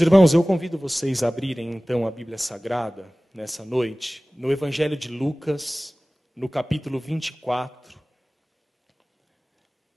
Irmãos, eu convido vocês a abrirem então a Bíblia Sagrada nessa noite, no Evangelho de Lucas, no capítulo 24,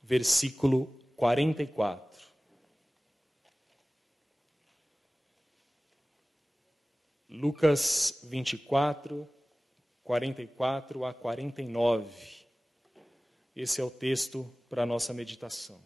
versículo 44. Lucas 24, 44 a 49. Esse é o texto para a nossa meditação.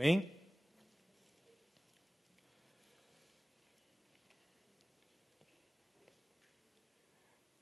Amém?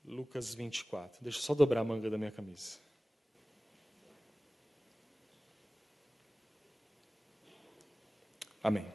Lucas 24. Deixa eu só dobrar a manga da minha camisa. Amém.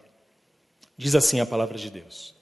Diz assim a palavra de Deus.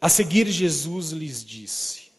A seguir, Jesus lhes disse: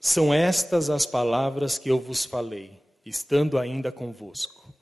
São estas as palavras que eu vos falei, estando ainda convosco.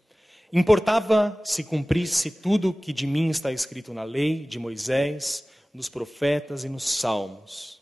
Importava se cumprisse tudo que de mim está escrito na lei de Moisés, nos profetas e nos salmos.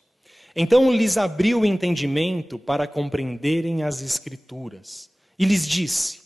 Então lhes abriu o entendimento para compreenderem as Escrituras. E lhes disse: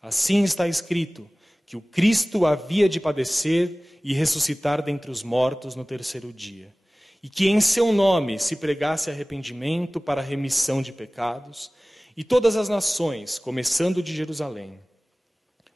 Assim está escrito, que o Cristo havia de padecer e ressuscitar dentre os mortos no terceiro dia, e que em seu nome se pregasse arrependimento para remissão de pecados, e todas as nações, começando de Jerusalém,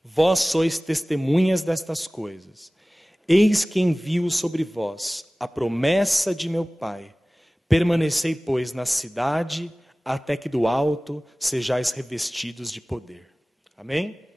Vós sois testemunhas destas coisas. Eis que envio sobre vós a promessa de meu Pai. Permanecei, pois, na cidade, até que do alto sejais revestidos de poder. Amém?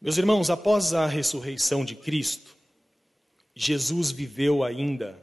Meus irmãos, após a ressurreição de Cristo, Jesus viveu ainda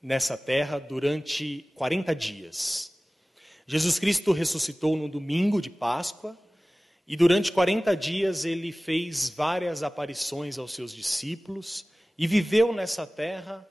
nessa terra durante 40 dias. Jesus Cristo ressuscitou no domingo de Páscoa e durante 40 dias ele fez várias aparições aos seus discípulos e viveu nessa terra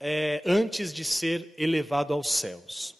é, antes de ser elevado aos céus.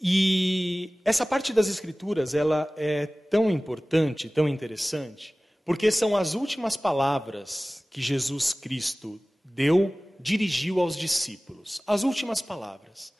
E essa parte das Escrituras ela é tão importante, tão interessante, porque são as últimas palavras que Jesus Cristo deu, dirigiu aos discípulos. As últimas palavras.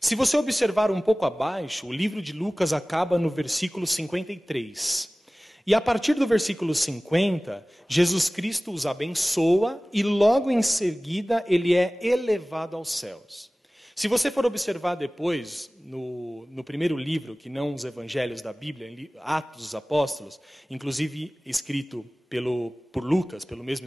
Se você observar um pouco abaixo, o livro de Lucas acaba no versículo 53. E a partir do versículo 50, Jesus Cristo os abençoa e logo em seguida ele é elevado aos céus. Se você for observar depois, no, no primeiro livro, que não os evangelhos da Bíblia, Atos dos Apóstolos, inclusive escrito pelo, por Lucas, pelo mesmo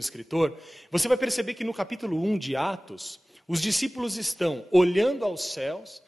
escritor, você vai perceber que no capítulo 1 de Atos, os discípulos estão olhando aos céus,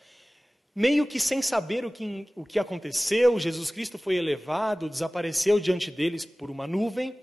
meio que sem saber o que, o que aconteceu. Jesus Cristo foi elevado, desapareceu diante deles por uma nuvem.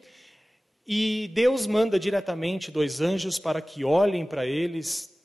E Deus manda diretamente dois anjos para que olhem para eles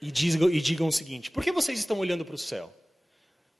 e digam, e digam o seguinte: Por que vocês estão olhando para o céu?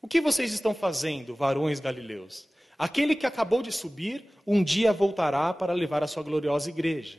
O que vocês estão fazendo, varões galileus? Aquele que acabou de subir, um dia voltará para levar a sua gloriosa igreja.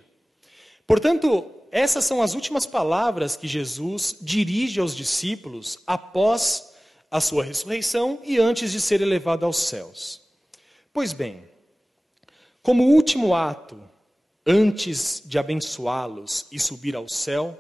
Portanto, essas são as últimas palavras que Jesus dirige aos discípulos após a sua ressurreição e antes de ser elevado aos céus. Pois bem, como último ato, antes de abençoá-los e subir ao céu,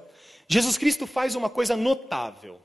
Jesus Cristo faz uma coisa notável.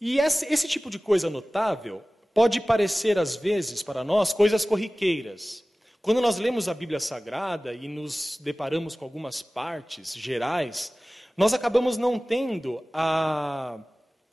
E esse, esse tipo de coisa notável pode parecer, às vezes, para nós, coisas corriqueiras. Quando nós lemos a Bíblia Sagrada e nos deparamos com algumas partes gerais, nós acabamos não tendo a,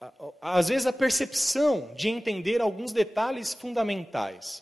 a, às vezes a percepção de entender alguns detalhes fundamentais.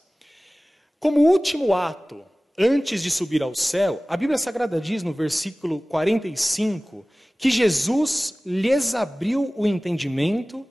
Como último ato, antes de subir ao céu, a Bíblia Sagrada diz no versículo 45 que Jesus lhes abriu o entendimento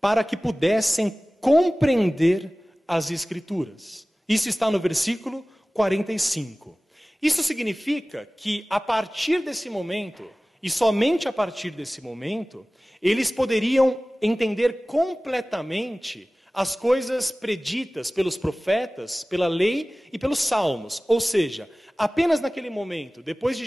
para que pudessem compreender as Escrituras. Isso está no versículo 45. Isso significa que a partir desse momento, e somente a partir desse momento, eles poderiam entender completamente as coisas preditas pelos profetas, pela lei e pelos salmos. Ou seja, apenas naquele momento, depois de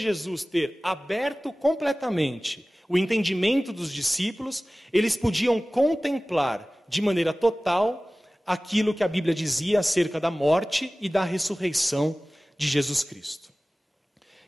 Jesus ter aberto completamente o entendimento dos discípulos, eles podiam contemplar de maneira total aquilo que a Bíblia dizia acerca da morte e da ressurreição de Jesus Cristo.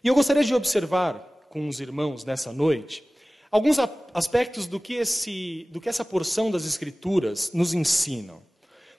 E eu gostaria de observar com os irmãos nessa noite alguns aspectos do que, esse, do que essa porção das Escrituras nos ensinam.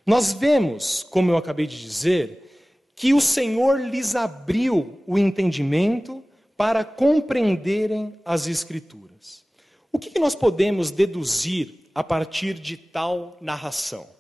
Nós vemos, como eu acabei de dizer, que o Senhor lhes abriu o entendimento para compreenderem as Escrituras. O que nós podemos deduzir a partir de tal narração?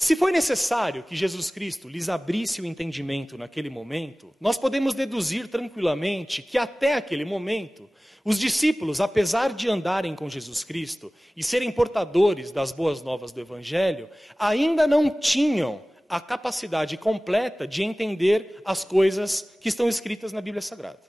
Se foi necessário que Jesus Cristo lhes abrisse o entendimento naquele momento, nós podemos deduzir tranquilamente que até aquele momento, os discípulos, apesar de andarem com Jesus Cristo e serem portadores das boas novas do Evangelho, ainda não tinham a capacidade completa de entender as coisas que estão escritas na Bíblia Sagrada.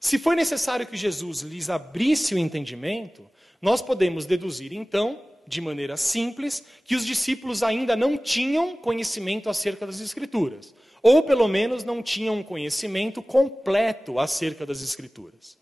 Se foi necessário que Jesus lhes abrisse o entendimento, nós podemos deduzir então de maneira simples, que os discípulos ainda não tinham conhecimento acerca das Escrituras, ou pelo menos não tinham um conhecimento completo acerca das Escrituras.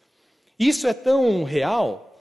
Isso é tão real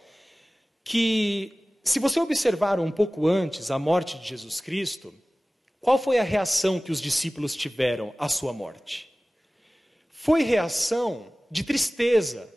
que, se você observar um pouco antes a morte de Jesus Cristo, qual foi a reação que os discípulos tiveram à sua morte? Foi reação de tristeza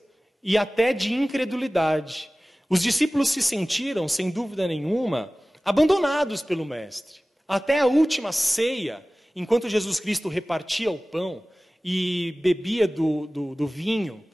e até de incredulidade. Os discípulos se sentiram, sem dúvida nenhuma, abandonados pelo Mestre. Até a última ceia, enquanto Jesus Cristo repartia o pão e bebia do, do, do vinho,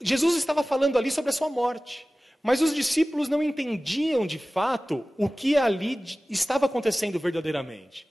Jesus estava falando ali sobre a sua morte. Mas os discípulos não entendiam de fato o que ali estava acontecendo verdadeiramente.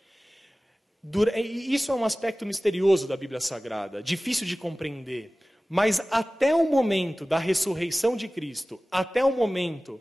Isso é um aspecto misterioso da Bíblia Sagrada, difícil de compreender. Mas até o momento da ressurreição de Cristo, até o momento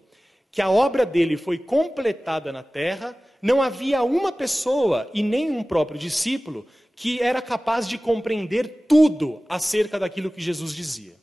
que a obra dele foi completada na terra, não havia uma pessoa e nem um próprio discípulo que era capaz de compreender tudo acerca daquilo que Jesus dizia.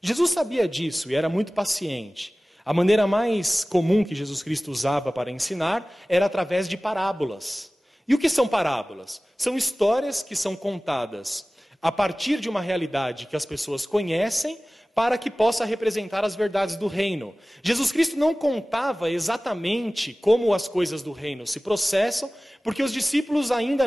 Jesus sabia disso e era muito paciente. A maneira mais comum que Jesus Cristo usava para ensinar era através de parábolas. E o que são parábolas? São histórias que são contadas a partir de uma realidade que as pessoas conhecem, para que possa representar as verdades do reino. Jesus Cristo não contava exatamente como as coisas do reino se processam, porque os discípulos ainda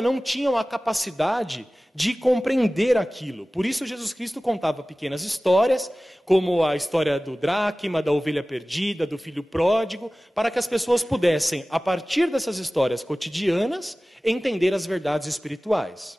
não tinham a capacidade de compreender aquilo. Por isso, Jesus Cristo contava pequenas histórias, como a história do dracma, da ovelha perdida, do filho pródigo, para que as pessoas pudessem, a partir dessas histórias cotidianas, entender as verdades espirituais.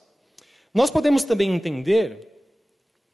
Nós podemos também entender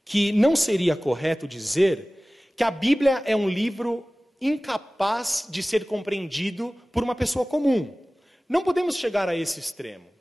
que não seria correto dizer que a Bíblia é um livro incapaz de ser compreendido por uma pessoa comum. Não podemos chegar a esse extremo.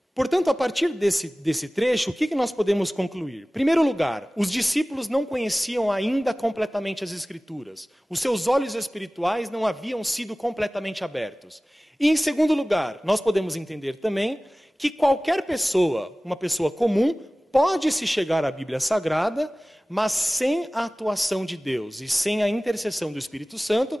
Portanto, a partir desse, desse trecho, o que, que nós podemos concluir? Primeiro lugar, os discípulos não conheciam ainda completamente as Escrituras. Os seus olhos espirituais não haviam sido completamente abertos. E, em segundo lugar, nós podemos entender também que qualquer pessoa, uma pessoa comum, pode se chegar à Bíblia Sagrada, mas sem a atuação de Deus e sem a intercessão do Espírito Santo,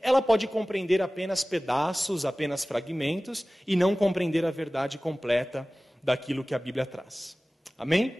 ela pode compreender apenas pedaços, apenas fragmentos e não compreender a verdade completa daquilo que a Bíblia traz. Amém?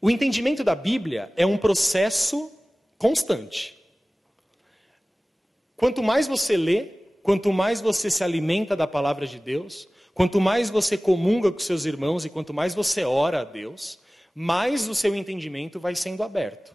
O entendimento da Bíblia é um processo constante. Quanto mais você lê, quanto mais você se alimenta da palavra de Deus, Quanto mais você comunga com seus irmãos e quanto mais você ora a Deus, mais o seu entendimento vai sendo aberto.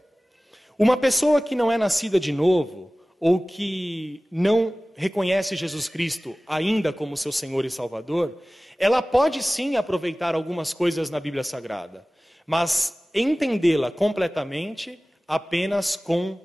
Uma pessoa que não é nascida de novo, ou que não reconhece Jesus Cristo ainda como seu Senhor e Salvador, ela pode sim aproveitar algumas coisas na Bíblia Sagrada, mas entendê-la completamente apenas com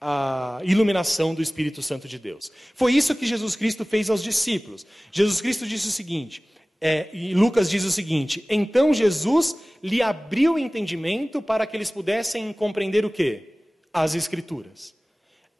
a iluminação do Espírito Santo de Deus. Foi isso que Jesus Cristo fez aos discípulos. Jesus Cristo disse o seguinte, é, e Lucas diz o seguinte: então Jesus lhe abriu o entendimento para que eles pudessem compreender o que? As Escrituras.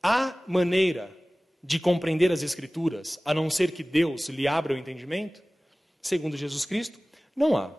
Há maneira de compreender as Escrituras a não ser que Deus lhe abra o entendimento? Segundo Jesus Cristo, não há.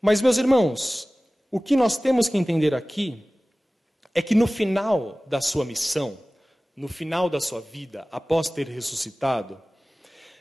Mas, meus irmãos, o que nós temos que entender aqui é que no final da sua missão, no final da sua vida, após ter ressuscitado,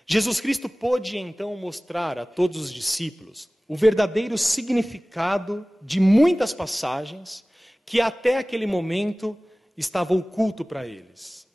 Jesus Cristo pôde então mostrar a todos os discípulos o verdadeiro significado de muitas passagens que até aquele momento estava oculto para eles.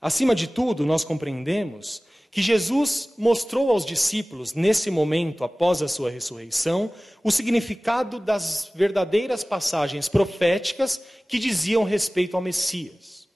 Acima de tudo, nós compreendemos que Jesus mostrou aos discípulos, nesse momento, após a sua ressurreição, o significado das verdadeiras passagens proféticas que diziam respeito ao Messias.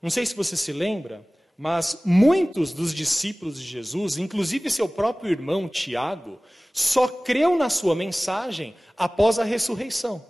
Não sei se você se lembra, mas muitos dos discípulos de Jesus, inclusive seu próprio irmão Tiago, só creu na sua mensagem após a ressurreição.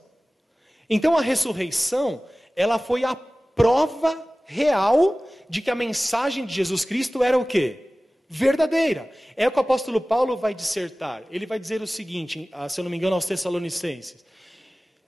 Então a ressurreição, ela foi a prova real de que a mensagem de Jesus Cristo era o quê? Verdadeira. É o que o apóstolo Paulo vai dissertar. Ele vai dizer o seguinte, ah, se eu não me engano, aos Tessalonicenses: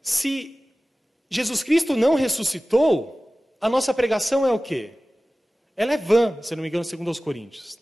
Se Jesus Cristo não ressuscitou, a nossa pregação é o quê? Ela é vã, se eu não me engano, segundo aos Coríntios.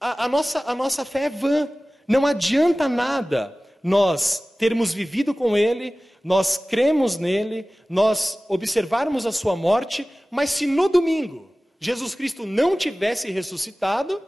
A, a, nossa, a nossa fé é vã. Não adianta nada nós termos vivido com Ele, nós cremos nele, nós observarmos a sua morte, mas se no domingo Jesus Cristo não tivesse ressuscitado,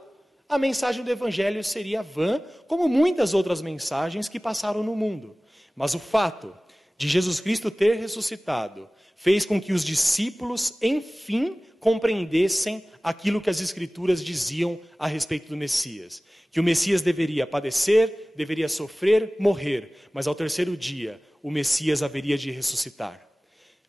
a mensagem do Evangelho seria vã, como muitas outras mensagens que passaram no mundo. Mas o fato de Jesus Cristo ter ressuscitado fez com que os discípulos, enfim, compreendessem aquilo que as Escrituras diziam a respeito do Messias. Que o Messias deveria padecer, deveria sofrer, morrer, mas ao terceiro dia o Messias haveria de ressuscitar.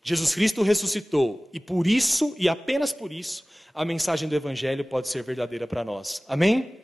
Jesus Cristo ressuscitou, e por isso, e apenas por isso, a mensagem do Evangelho pode ser verdadeira para nós. Amém?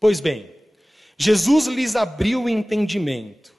Pois bem, Jesus lhes abriu o entendimento.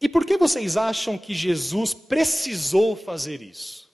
E por que vocês acham que Jesus precisou fazer isso?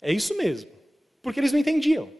É isso mesmo, porque eles não entendiam.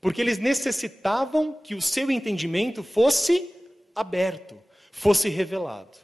Porque eles necessitavam que o seu entendimento fosse aberto, fosse revelado.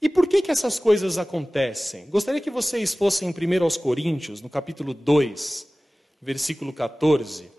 E por que, que essas coisas acontecem? Gostaria que vocês fossem primeiro aos Coríntios, no capítulo 2, versículo 14,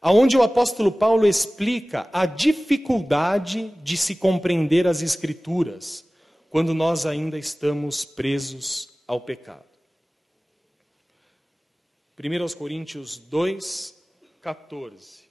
aonde o apóstolo Paulo explica a dificuldade de se compreender as escrituras quando nós ainda estamos presos ao pecado. 1 aos Coríntios 2, 14.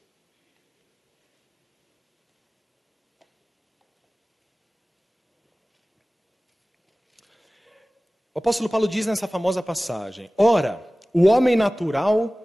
O apóstolo Paulo diz nessa famosa passagem: Ora, o homem natural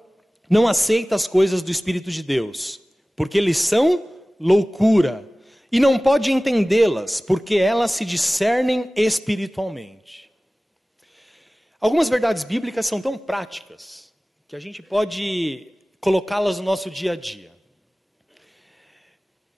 não aceita as coisas do Espírito de Deus, porque eles são loucura, e não pode entendê-las, porque elas se discernem espiritualmente. Algumas verdades bíblicas são tão práticas que a gente pode colocá-las no nosso dia a dia.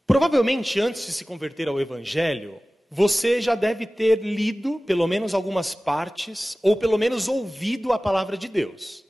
Provavelmente, antes de se converter ao Evangelho, você já deve ter lido pelo menos algumas partes, ou pelo menos ouvido a palavra de Deus.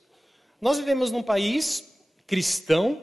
Nós vivemos num país cristão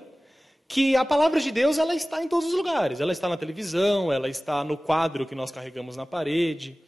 que a palavra de Deus ela está em todos os lugares. Ela está na televisão, ela está no quadro que nós carregamos na parede.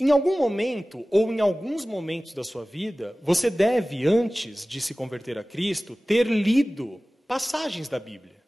Em algum momento, ou em alguns momentos da sua vida, você deve, antes de se converter a Cristo, ter lido passagens da Bíblia.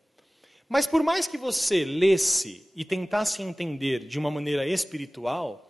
Mas por mais que você lesse e tentasse entender de uma maneira espiritual,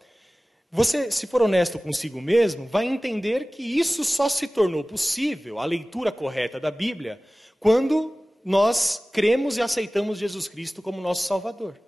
você, se for honesto consigo mesmo, vai entender que isso só se tornou possível, a leitura correta da Bíblia, quando nós cremos e aceitamos Jesus Cristo como nosso Salvador.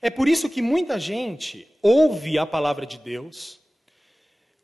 É por isso que muita gente ouve a palavra de Deus,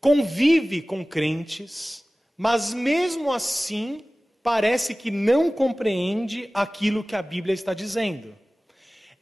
convive com crentes, mas mesmo assim parece que não compreende aquilo que a Bíblia está dizendo.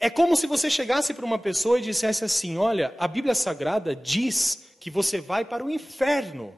É como se você chegasse para uma pessoa e dissesse assim: Olha, a Bíblia Sagrada diz que você vai para o inferno.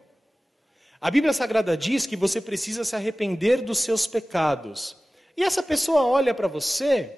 A Bíblia Sagrada diz que você precisa se arrepender dos seus pecados. E essa pessoa olha para você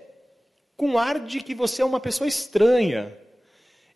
com ar de que você é uma pessoa estranha.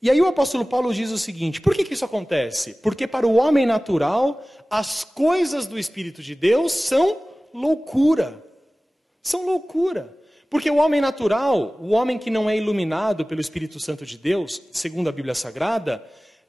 E aí o apóstolo Paulo diz o seguinte: por que, que isso acontece? Porque para o homem natural, as coisas do Espírito de Deus são loucura. São loucura. Porque o homem natural, o homem que não é iluminado pelo Espírito Santo de Deus, segundo a Bíblia Sagrada,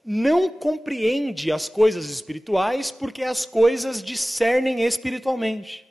não compreende as coisas espirituais porque as coisas discernem espiritualmente.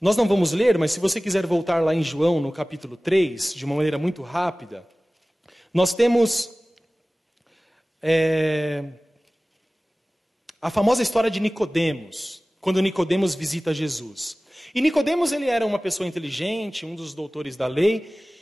Nós não vamos ler, mas se você quiser voltar lá em João, no capítulo 3, de uma maneira muito rápida, nós temos é, a famosa história de Nicodemos quando Nicodemos visita Jesus. E Nicodemos ele era uma pessoa inteligente, um dos doutores da lei,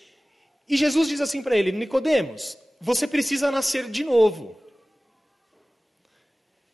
e Jesus diz assim para ele: Nicodemos, você precisa nascer de novo.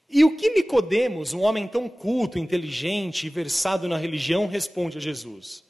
E o que Nicodemos, um homem tão culto, inteligente e versado na religião, responde a Jesus?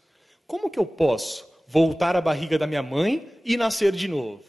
Como que eu posso voltar à barriga da minha mãe e nascer de novo?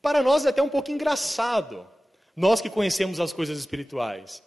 Para nós é até um pouco engraçado, nós que conhecemos as coisas espirituais.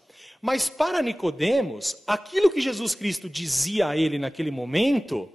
Mas para Nicodemos, aquilo que Jesus Cristo dizia a ele naquele momento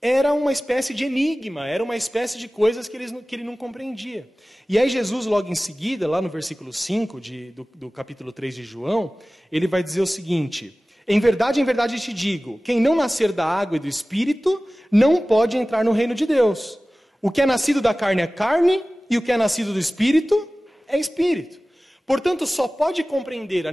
era uma espécie de enigma, era uma espécie de coisas que ele, que ele não compreendia. E aí Jesus, logo em seguida, lá no versículo 5 de, do, do capítulo 3 de João, ele vai dizer o seguinte: Em verdade, em verdade te digo, quem não nascer da água e do Espírito, não pode entrar no reino de Deus. O que é nascido da carne é carne, e o que é nascido do Espírito é Espírito. Portanto, só pode compreender a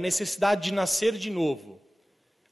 necessidade de nascer de novo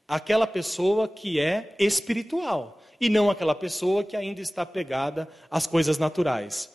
aquela pessoa que é espiritual e não aquela pessoa que ainda está pegada às coisas naturais.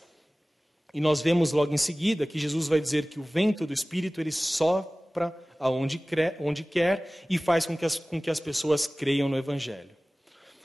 E nós vemos logo em seguida que Jesus vai dizer que o vento do Espírito ele sopra aonde onde quer e faz com que, as, com que as pessoas creiam no Evangelho.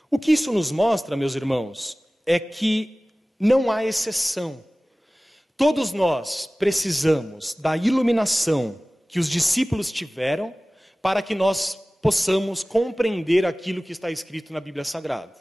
O que isso nos mostra, meus irmãos, é que não há exceção. Todos nós precisamos da iluminação que os discípulos tiveram para que nós possamos compreender aquilo que está escrito na Bíblia Sagrada.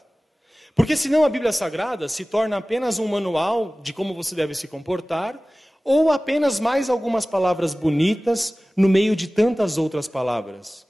Porque senão a Bíblia Sagrada se torna apenas um manual de como você deve se comportar, ou apenas mais algumas palavras bonitas no meio de tantas outras palavras.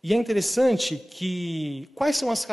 E é interessante que quais são as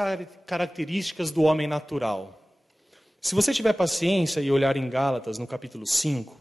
características do homem natural? Se você tiver paciência e olhar em Gálatas, no capítulo 5,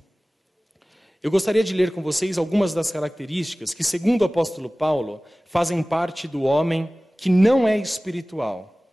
eu gostaria de ler com vocês algumas das características que, segundo o apóstolo Paulo, fazem parte do homem que não é espiritual.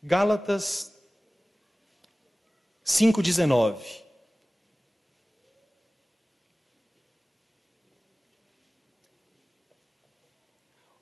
Gálatas 5,19.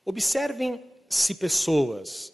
Observem se pessoas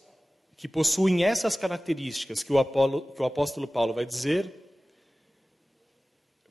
que possuem essas características que o, Apolo, que o apóstolo Paulo vai dizer,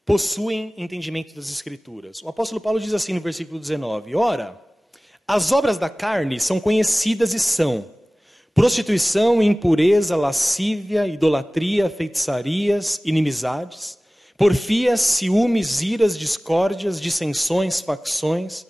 possuem entendimento das Escrituras. O apóstolo Paulo diz assim no versículo 19: Ora, as obras da carne são conhecidas e são prostituição, impureza, lascívia, idolatria, feitiçarias, inimizades, porfias, ciúmes, iras, discórdias, dissensões, facções,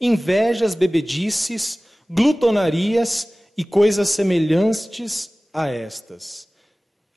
invejas, bebedices, glutonarias e coisas semelhantes a estas,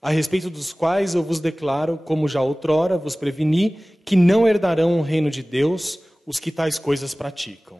a respeito dos quais eu vos declaro, como já outrora vos preveni, que não herdarão o reino de Deus os que tais coisas praticam.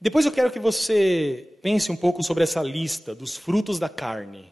Depois eu quero que você pense um pouco sobre essa lista dos frutos da carne.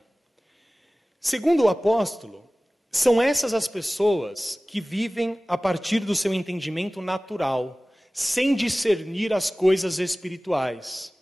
Segundo o apóstolo, são essas as pessoas que vivem a partir do seu entendimento natural, sem discernir as coisas espirituais.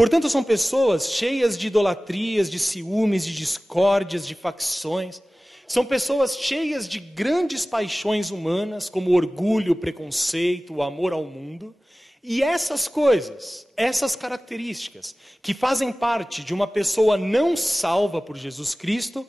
Portanto, são pessoas cheias de idolatrias, de ciúmes, de discórdias, de facções. São pessoas cheias de grandes paixões humanas, como orgulho, preconceito, o amor ao mundo. E essas coisas, essas características, que fazem parte de uma pessoa não salva por Jesus Cristo,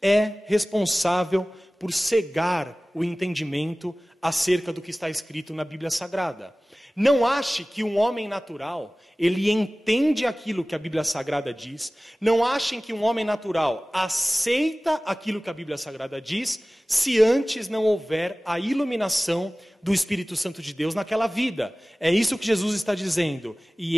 é responsável por cegar o entendimento acerca do que está escrito na Bíblia Sagrada. Não ache que um homem natural, ele entende aquilo que a Bíblia Sagrada diz. Não achem que um homem natural aceita aquilo que a Bíblia Sagrada diz, se antes não houver a iluminação do Espírito Santo de Deus naquela vida. É isso que Jesus está dizendo. E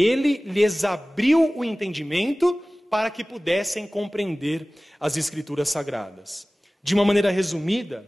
ele lhes abriu o entendimento para que pudessem compreender as Escrituras Sagradas. De uma maneira resumida,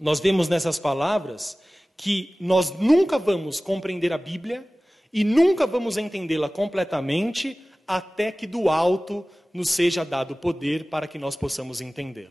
nós vemos nessas palavras que nós nunca vamos compreender a Bíblia e nunca vamos entendê-la completamente até que do alto nos seja dado poder para que nós possamos entendê-la.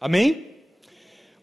Amém?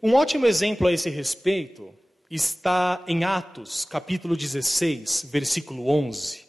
Um ótimo exemplo a esse respeito está em Atos, capítulo 16, versículo 11.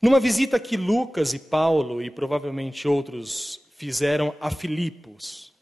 Numa visita que Lucas e Paulo e provavelmente outros fizeram a Filipos.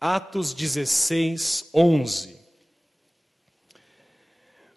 Atos 16, 11.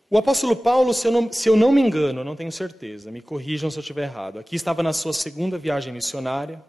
O apóstolo Paulo, se eu, não, se eu não me engano, não tenho certeza, me corrijam se eu estiver errado, aqui estava na sua segunda viagem missionária.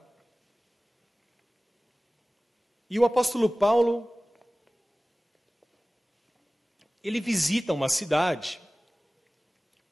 E o apóstolo Paulo, ele visita uma cidade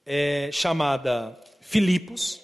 é, chamada Filipos.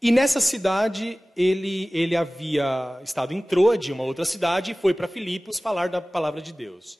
E nessa cidade ele, ele havia estado em Troade, uma outra cidade, e foi para Filipos falar da palavra de Deus.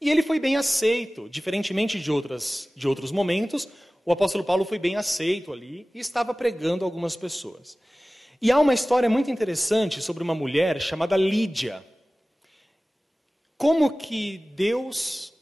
E ele foi bem aceito, diferentemente de, outras, de outros momentos, o apóstolo Paulo foi bem aceito ali e estava pregando algumas pessoas. E há uma história muito interessante sobre uma mulher chamada Lídia. Como que Deus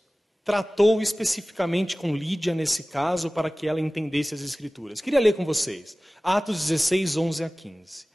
tratou especificamente com Lídia nesse caso para que ela entendesse as Escrituras? Queria ler com vocês. Atos 16, 11 a 15.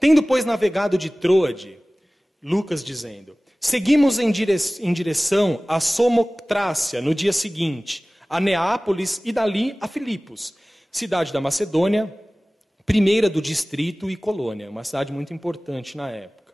Tendo, pois, navegado de Troade, Lucas dizendo: Seguimos em, dire em direção a Somotrácia no dia seguinte, a Neápolis e dali a Filipos, cidade da Macedônia, primeira do distrito e colônia, uma cidade muito importante na época.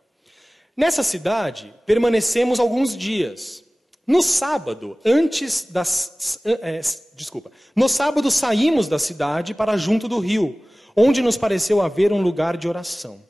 Nessa cidade, permanecemos alguns dias. No sábado, antes das. É, desculpa. No sábado, saímos da cidade para junto do rio, onde nos pareceu haver um lugar de oração.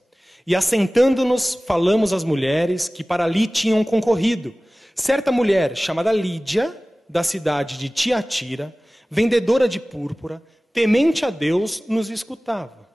E assentando-nos, falamos às mulheres que para ali tinham concorrido. Certa mulher, chamada Lídia, da cidade de Tiatira, vendedora de púrpura, temente a Deus, nos escutava.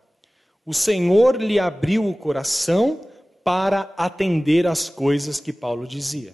O Senhor lhe abriu o coração para atender às coisas que Paulo dizia.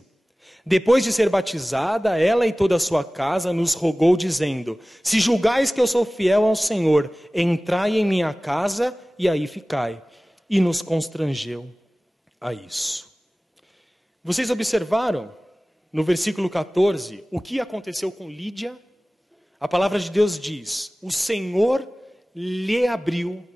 Depois de ser batizada, ela e toda a sua casa nos rogou, dizendo: Se julgais que eu sou fiel ao Senhor, entrai em minha casa e aí ficai e nos constrangeu a isso. Vocês observaram no versículo 14 o que aconteceu com Lídia? A palavra de Deus diz: O Senhor lhe abriu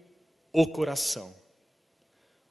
o coração.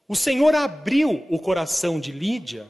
O Senhor abriu o coração de Lídia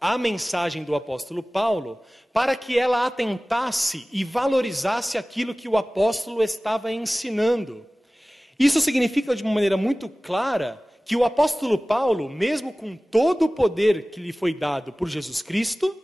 à mensagem do apóstolo Paulo para que ela atentasse e valorizasse aquilo que o apóstolo estava ensinando. Isso significa de uma maneira muito clara que o apóstolo Paulo, mesmo com todo o poder que lhe foi dado por Jesus Cristo,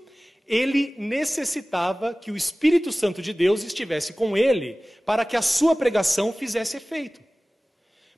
ele necessitava que o Espírito Santo de Deus estivesse com ele para que a sua pregação fizesse efeito.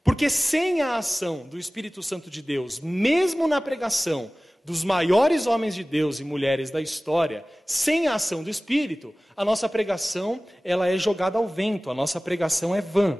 Porque sem a ação do Espírito Santo de Deus, mesmo na pregação dos maiores homens de Deus e mulheres da história, sem a ação do Espírito, a nossa pregação ela é jogada ao vento, a nossa pregação é vã.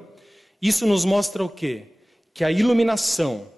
Isso nos mostra o quê? Que a iluminação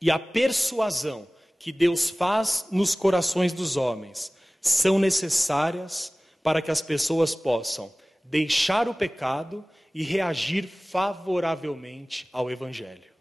e a persuasão que Deus faz nos corações dos homens são necessárias para que as pessoas possam deixar o pecado e reagir favoravelmente ao Evangelho.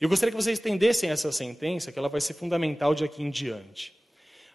Eu gostaria que vocês entendessem essa sentença, que ela vai ser fundamental de aqui em diante.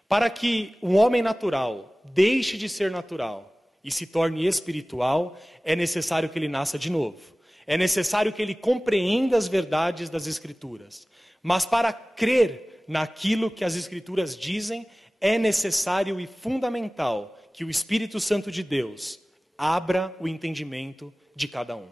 Para que um homem natural deixe de ser natural e se torne espiritual, é necessário que ele nasça de novo. É necessário que ele compreenda as verdades das Escrituras. Mas para crer naquilo que as Escrituras dizem, é necessário e fundamental que o Espírito Santo de Deus abra o entendimento de cada um.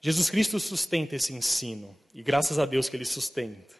Jesus Cristo sustenta esse ensino, e graças a Deus que ele sustenta.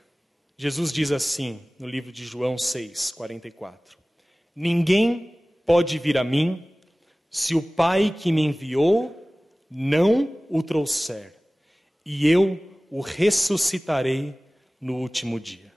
Jesus diz assim no livro de João 6, 44: Ninguém pode vir a mim se o Pai que me enviou não o trouxer e eu o ressuscitarei no último dia.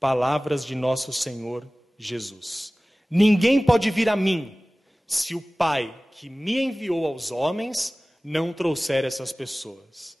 Palavras de nosso Senhor Jesus. Ninguém pode vir a mim se o Pai que me enviou aos homens não trouxer essas pessoas.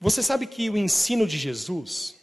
Você sabe que o ensino de Jesus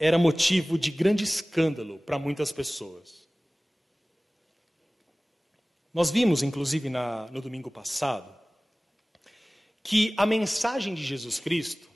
era motivo de grande escândalo para muitas pessoas. Nós vimos, inclusive, na, no domingo passado, que a mensagem de Jesus Cristo,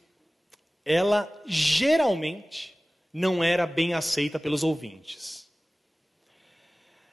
ela geralmente não era bem aceita pelos ouvintes.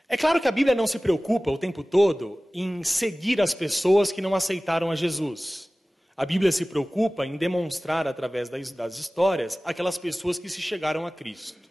É claro que a Bíblia não se preocupa o tempo todo em seguir as pessoas que não aceitaram a Jesus. A Bíblia se preocupa em demonstrar através das, histórias aquelas pessoas que se chegaram a Cristo.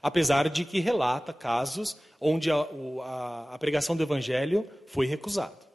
Apesar de que relata casos onde a, a, a pregação do Evangelho foi recusada.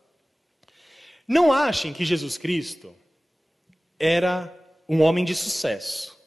Não achem que Jesus Cristo era um homem de sucesso.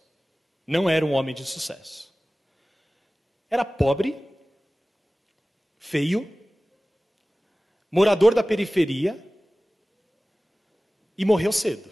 Não era um homem de sucesso. Era pobre, feio, morador da periferia e morreu cedo.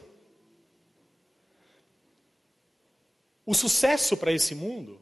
O sucesso para esse mundo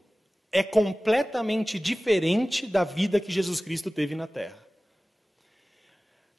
é completamente diferente da vida que Jesus Cristo teve na terra.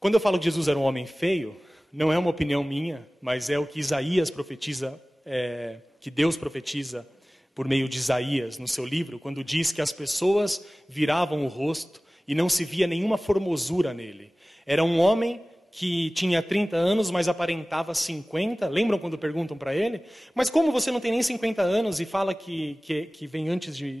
Quando eu falo que Jesus era um homem feio, não é uma opinião minha, mas é o que Isaías profetiza, é, que Deus profetiza por meio de Isaías no seu livro, quando diz que as pessoas viravam o rosto e não se via nenhuma formosura nele. Era um homem que tinha 30 anos, mas aparentava 50. Lembram quando perguntam para ele? Mas como você não tem nem 50 anos e fala que, que, que vem antes de,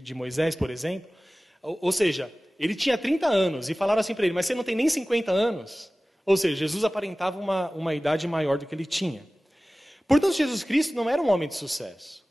de, Moisés, por exemplo? Ou, ou, seja, ele tinha 30 anos e falaram assim para ele, mas você não tem nem 50 anos? Ou seja, Jesus aparentava uma, uma idade maior do que ele tinha. Portanto, Jesus Cristo não era um homem de sucesso.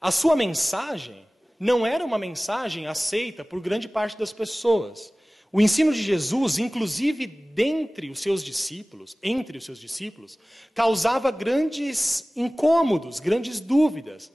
A sua mensagem não era uma mensagem aceita por grande parte das pessoas. O ensino de Jesus, inclusive dentre os seus discípulos, entre os seus discípulos, causava grandes incômodos, grandes dúvidas.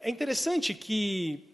É interessante que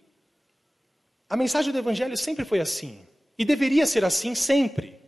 a mensagem do evangelho sempre foi assim, e deveria ser assim sempre.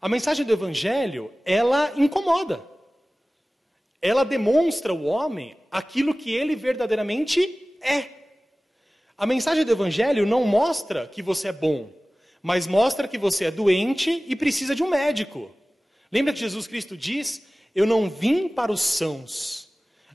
A mensagem do evangelho, ela incomoda. Ela demonstra ao homem aquilo que ele verdadeiramente é. A mensagem do evangelho não mostra que você é bom mas mostra que você é doente e precisa de um médico. Lembra que Jesus Cristo diz: Eu não vim para os sãos.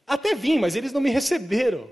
Até vim, mas eles não me receberam.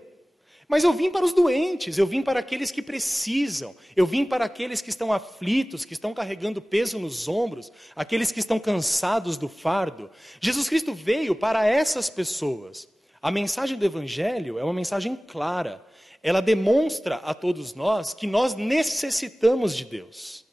Mas eu vim para os doentes, eu vim para aqueles que precisam, eu vim para aqueles que estão aflitos, que estão carregando peso nos ombros, aqueles que estão cansados do fardo. Jesus Cristo veio para essas pessoas. A mensagem do Evangelho é uma mensagem clara ela demonstra a todos nós que nós necessitamos de Deus.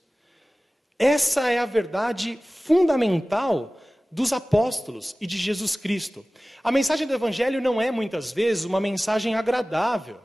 Essa é a verdade fundamental dos apóstolos e de Jesus Cristo. A mensagem do Evangelho não é muitas vezes uma mensagem agradável.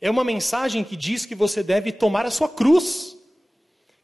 É uma mensagem que diz que você deve tomar a sua cruz,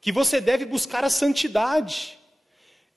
que você deve buscar a santidade.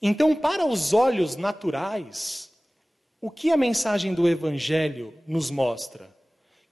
Então, para os olhos naturais, o que a mensagem do Evangelho nos mostra?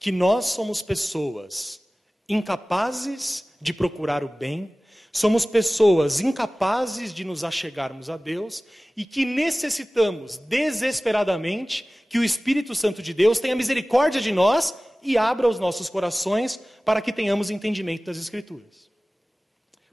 que nós somos pessoas incapazes de procurar o bem, somos pessoas incapazes de nos achegarmos a Deus e que necessitamos desesperadamente que o Espírito Santo de Deus tenha misericórdia de nós e abra os nossos corações para que tenhamos entendimento das Escrituras.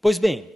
Pois bem,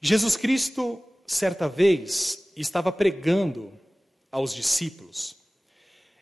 Jesus Cristo, certa vez, estava pregando aos discípulos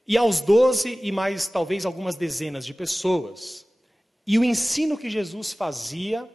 e aos doze e mais talvez algumas dezenas de pessoas. E o ensino que Jesus fazia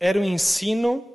era um ensino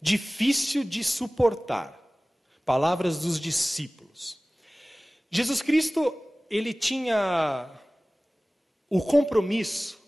difícil de suportar. Palavras dos discípulos. Jesus Cristo, ele tinha o compromisso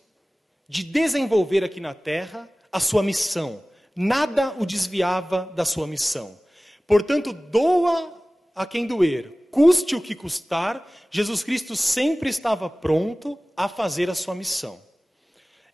de desenvolver aqui na terra a sua missão. Nada o desviava da sua missão. Portanto, doa a quem doer, custe o que custar, Jesus Cristo sempre estava pronto a fazer a sua missão.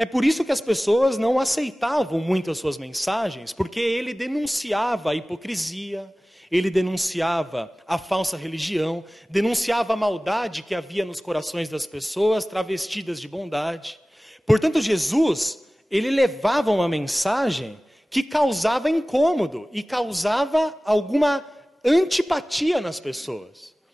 É por isso que as pessoas não aceitavam muito as suas mensagens, porque ele denunciava a hipocrisia, ele denunciava a falsa religião, denunciava a maldade que havia nos corações das pessoas, travestidas de bondade. Portanto, Jesus, ele levava uma mensagem que causava incômodo e causava alguma antipatia nas pessoas.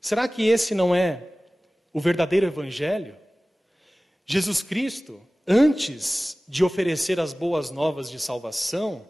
Será que esse não é o verdadeiro evangelho? Jesus Cristo, antes de oferecer as boas novas de salvação,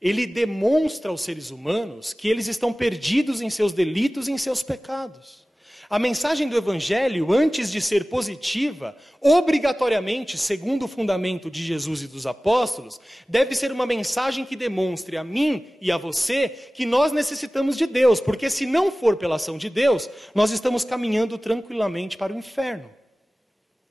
ele demonstra aos seres humanos que eles estão perdidos em seus delitos e em seus pecados. A mensagem do Evangelho, antes de ser positiva, obrigatoriamente, segundo o fundamento de Jesus e dos apóstolos, deve ser uma mensagem que demonstre a mim e a você que nós necessitamos de Deus, porque se não for pela ação de Deus, nós estamos caminhando tranquilamente para o inferno.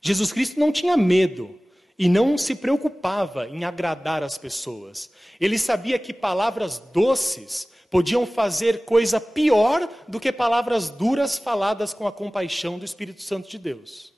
Jesus Cristo não tinha medo e não se preocupava em agradar as pessoas. Ele sabia que palavras doces podiam fazer coisa pior do que palavras duras faladas com a compaixão do Espírito Santo de Deus.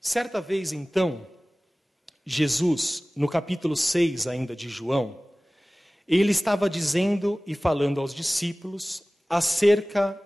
Certa vez, então, Jesus, no capítulo 6 ainda de João, ele estava dizendo e falando aos discípulos acerca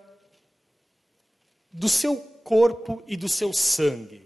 do seu corpo e do seu sangue.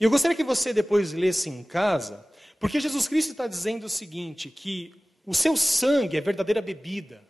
E eu gostaria que você depois lesse em casa, porque Jesus Cristo está dizendo o seguinte: que o seu sangue é verdadeira bebida,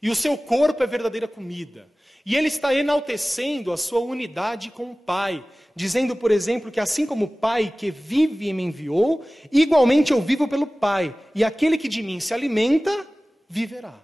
e o seu corpo é verdadeira comida. E ele está enaltecendo a sua unidade com o Pai, dizendo, por exemplo, que assim como o Pai que vive e me enviou, igualmente eu vivo pelo Pai, e aquele que de mim se alimenta, viverá.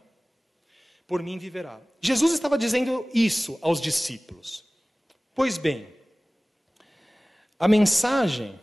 Por mim viverá. Jesus estava dizendo isso aos discípulos. Pois bem, a mensagem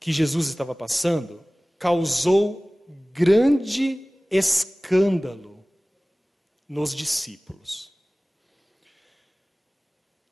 que Jesus estava passando causou grande escândalo nos discípulos.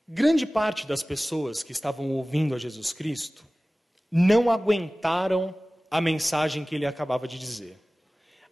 Grande parte das pessoas que estavam ouvindo a Jesus Cristo não aguentaram a mensagem que ele acabava de dizer.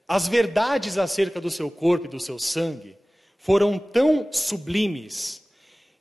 As verdades acerca do seu corpo e do seu sangue foram tão sublimes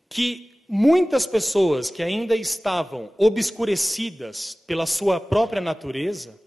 que muitas pessoas que ainda estavam obscurecidas pela sua própria natureza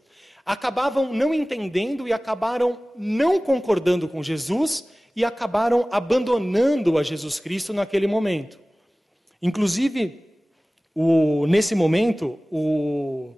acabavam não entendendo e acabaram não concordando com Jesus e acabaram abandonando a Jesus Cristo naquele momento. Inclusive, o, nesse momento, o,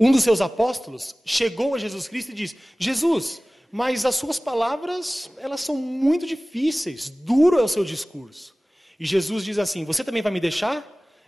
um dos seus apóstolos chegou a Jesus Cristo e disse: Jesus, mas as suas palavras, elas são muito difíceis, duro é o seu discurso. E Jesus diz assim: Você também vai me deixar?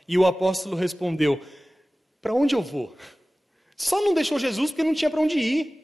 E o apóstolo respondeu: Para onde eu vou? Só não deixou Jesus porque não tinha para onde ir.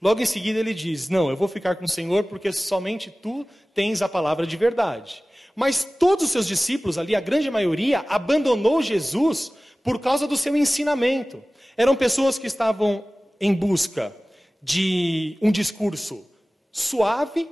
Logo em seguida ele diz: Não, eu vou ficar com o Senhor porque somente tu tens a palavra de verdade. Mas todos os seus discípulos, ali a grande maioria, abandonou Jesus por causa do seu ensinamento. Eram pessoas que estavam em busca de um discurso suave,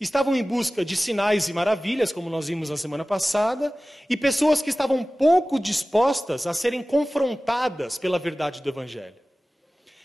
estavam em busca de sinais e maravilhas, como nós vimos na semana passada, e pessoas que estavam pouco dispostas a serem confrontadas pela verdade do Evangelho.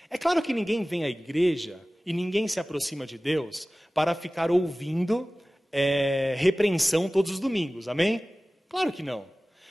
É claro que ninguém vem à igreja e ninguém se aproxima de Deus para ficar ouvindo é, repreensão todos os domingos, amém? Claro que não.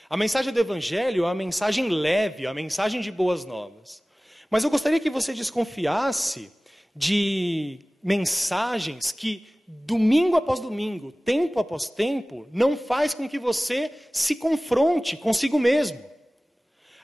A mensagem do Evangelho é uma mensagem leve, é uma mensagem de boas novas. Mas eu gostaria que você desconfiasse de mensagens que, domingo após domingo, tempo após tempo, não faz com que você se confronte consigo mesmo.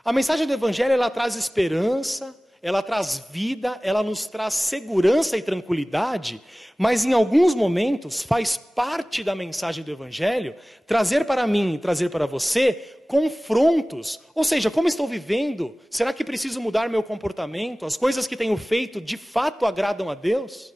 A mensagem do Evangelho ela traz esperança, ela traz vida, ela nos traz segurança e tranquilidade, mas em alguns momentos faz parte da mensagem do Evangelho trazer para mim e trazer para você confrontos. Ou seja, como estou vivendo? Será que preciso mudar meu comportamento? As coisas que tenho feito de fato agradam a Deus?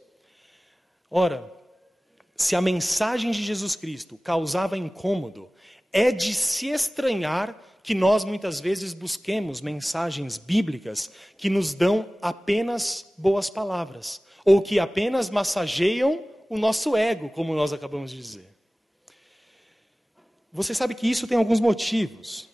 Ora, se a mensagem de Jesus Cristo causava incômodo, é de se estranhar que nós muitas vezes busquemos mensagens bíblicas que nos dão apenas boas palavras, ou que apenas massageiam o nosso ego, como nós acabamos de dizer. Você sabe que isso tem alguns motivos.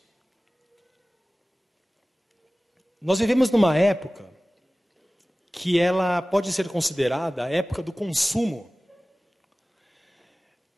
Nós vivemos numa época que ela pode ser considerada a época do consumo.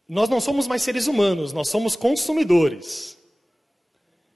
Nós não somos mais seres humanos, nós somos consumidores.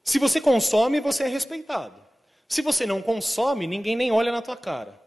Se você consome, você é respeitado. Se você não consome, ninguém nem olha na tua cara.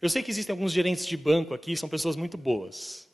Eu sei que existem alguns gerentes de banco aqui, são pessoas muito boas.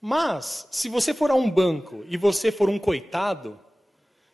Mas, se você for a um banco e você for um coitado,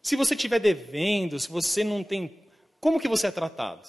se você estiver devendo, se você não tem. Como que você é tratado?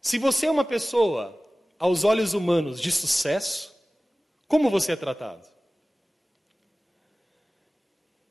Se você é uma pessoa, aos olhos humanos, de sucesso, como você é tratado?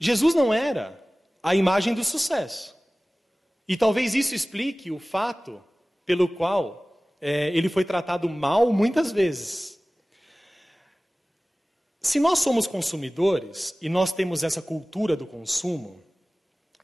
Jesus não era a imagem do sucesso. E talvez isso explique o fato pelo qual é, ele foi tratado mal muitas vezes. Se nós somos consumidores e nós temos essa cultura do consumo,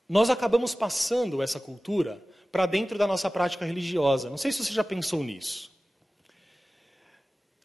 nós acabamos passando essa cultura para dentro da nossa prática religiosa. Não sei se você já pensou nisso.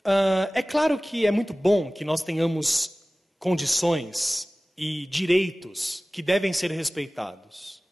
Uh, é claro que é muito bom que nós tenhamos condições e direitos que devem ser respeitados.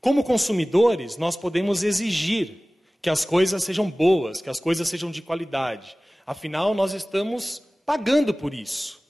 Como consumidores, nós podemos exigir que as coisas sejam boas, que as coisas sejam de qualidade. Afinal, nós estamos pagando por isso.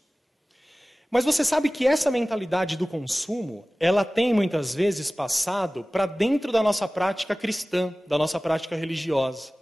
Mas você sabe que essa mentalidade do consumo, ela tem muitas vezes passado para dentro da nossa prática cristã, da nossa prática religiosa.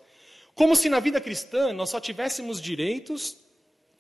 Como se na vida cristã nós só tivéssemos direitos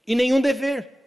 e nenhum dever.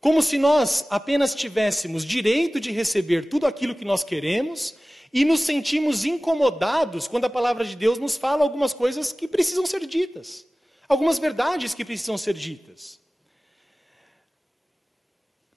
Como se nós apenas tivéssemos direito de receber tudo aquilo que nós queremos e nos sentimos incomodados quando a palavra de Deus nos fala algumas coisas que precisam ser ditas, algumas verdades que precisam ser ditas.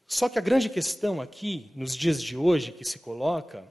Só que a grande questão aqui, nos dias de hoje, que se coloca,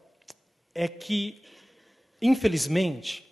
é que, infelizmente,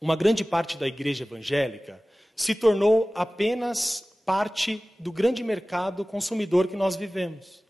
uma grande parte da igreja evangélica se tornou apenas parte do grande mercado consumidor que nós vivemos.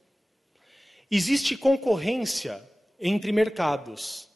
Existe concorrência entre mercados.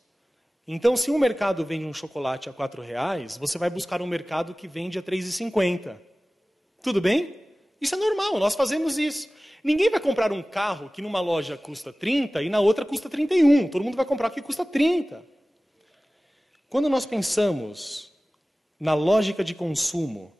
Então, se um mercado vende um chocolate a quatro reais, você vai buscar um mercado que vende a R$ 3,50. Tudo bem? Isso é normal, nós fazemos isso. Ninguém vai comprar um carro que numa loja custa 30 e na outra custa 31. Todo mundo vai comprar o que custa 30. Quando nós pensamos na lógica de consumo,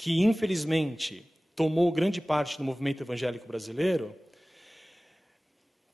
que infelizmente tomou grande parte do movimento evangélico brasileiro,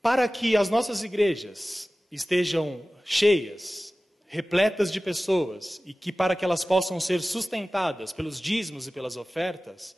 para que as nossas igrejas estejam cheias, repletas de pessoas, e que para que elas possam ser sustentadas pelos dízimos e pelas ofertas,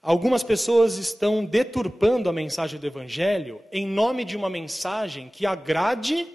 algumas pessoas estão deturpando a mensagem do Evangelho em nome de uma mensagem que agrade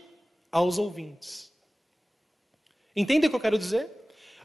aos ouvintes. Entende o que eu quero dizer?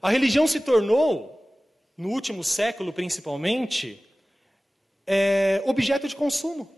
A religião se tornou, no último século principalmente, é, objeto de consumo.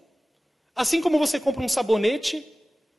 Assim como você compra um sabonete,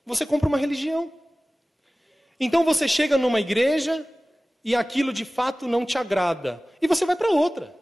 você compra uma religião. Então você chega numa igreja e aquilo de fato não te agrada. E você vai para outra.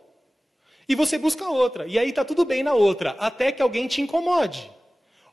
E você busca outra. E aí está tudo bem na outra, até que alguém te incomode.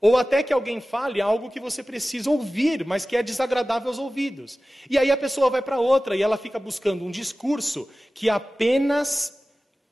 Ou até que alguém fale algo que você precisa ouvir, mas que é desagradável aos ouvidos. E aí a pessoa vai para outra e ela fica buscando um discurso que apenas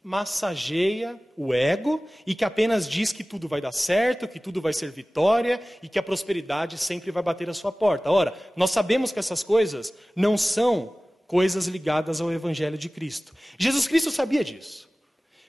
massageia o ego e que apenas diz que tudo vai dar certo, que tudo vai ser vitória e que a prosperidade sempre vai bater à sua porta. Ora, nós sabemos que essas coisas não são coisas ligadas ao evangelho de Cristo. Jesus Cristo sabia disso.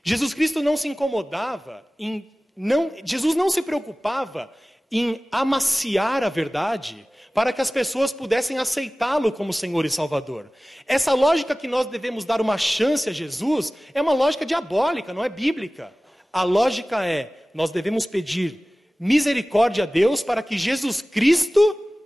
Jesus Cristo não se incomodava em não, Jesus não se preocupava em amaciar a verdade para que as pessoas pudessem aceitá-lo como Senhor e Salvador. Essa lógica que nós devemos dar uma chance a Jesus é uma lógica diabólica, não é bíblica. A lógica é: nós devemos pedir misericórdia a Deus para que Jesus Cristo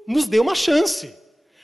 nos dê uma chance.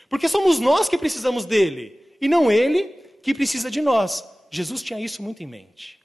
Porque somos nós que precisamos dele e não ele que precisa de nós. Jesus tinha isso muito em mente.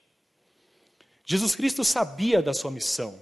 Jesus Cristo sabia da sua missão.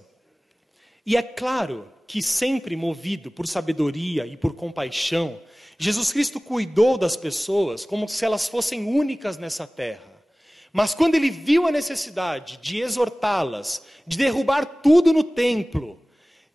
E é claro que, sempre movido por sabedoria e por compaixão, Jesus Cristo cuidou das pessoas como se elas fossem únicas nessa terra. Mas quando ele viu a necessidade de exortá-las, de derrubar tudo no templo,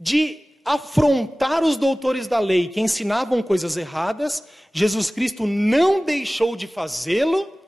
de afrontar os doutores da lei que ensinavam coisas erradas, Jesus Cristo não deixou de fazê-lo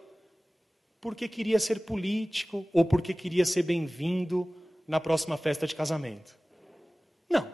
porque queria ser político ou porque queria ser bem-vindo na próxima festa de casamento. Não.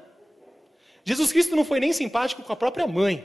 Jesus Cristo não foi nem simpático com a própria mãe.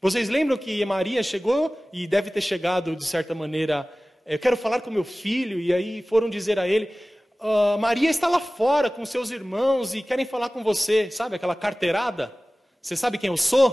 Vocês lembram que Maria chegou e deve ter chegado de certa maneira, eu quero falar com meu filho, e aí foram dizer a ele: ah, Maria está lá fora com seus irmãos e querem falar com você, sabe aquela carteirada? Você sabe quem eu sou?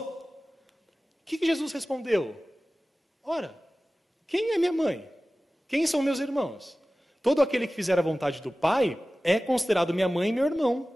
O que, que Jesus respondeu? Ora, quem é minha mãe? Quem são meus irmãos? Todo aquele que fizer a vontade do Pai é considerado minha mãe e meu irmão.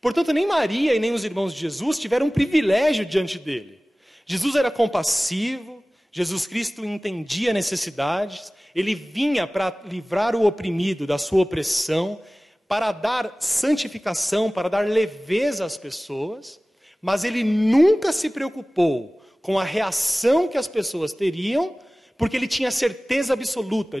Portanto, nem Maria e nem os irmãos de Jesus tiveram um privilégio diante dele. Jesus era compassivo, Jesus Cristo entendia necessidades, ele vinha para livrar o oprimido da sua opressão, para dar santificação, para dar leveza às pessoas, mas ele nunca se preocupou com a reação que as pessoas teriam porque ele tinha certeza absoluta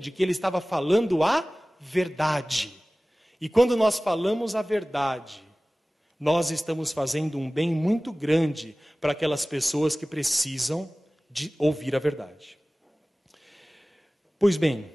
de que ele estava falando a verdade. E quando nós falamos a verdade, nós estamos fazendo um bem muito grande para aquelas pessoas que precisam de ouvir a verdade. Pois bem,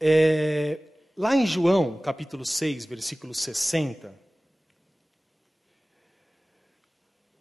é, lá em João, capítulo 6, versículo 60,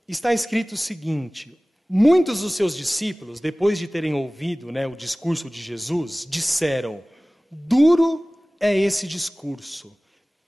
está escrito o seguinte: Muitos dos seus discípulos, depois de terem ouvido né, o discurso de Jesus, disseram: Duro é esse discurso,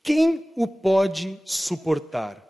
quem o pode suportar?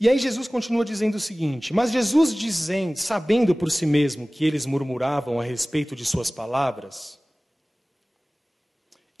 E aí Jesus continua dizendo o seguinte: Mas Jesus, dizendo, sabendo por si mesmo que eles murmuravam a respeito de suas palavras,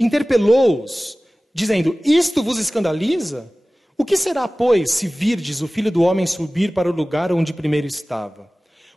interpelou-os, dizendo: Isto vos escandaliza? O que será, pois, se virdes o filho do homem subir para o lugar onde primeiro estava?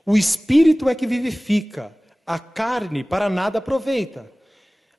O espírito é que vivifica, a carne para nada aproveita.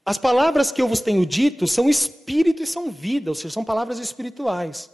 As palavras que eu vos tenho dito são espírito e são vida, ou seja, são palavras espirituais.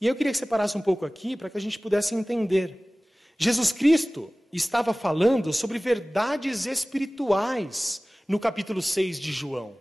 E eu queria que você parasse um pouco aqui para que a gente pudesse entender. Jesus Cristo estava falando sobre verdades espirituais no capítulo 6 de João.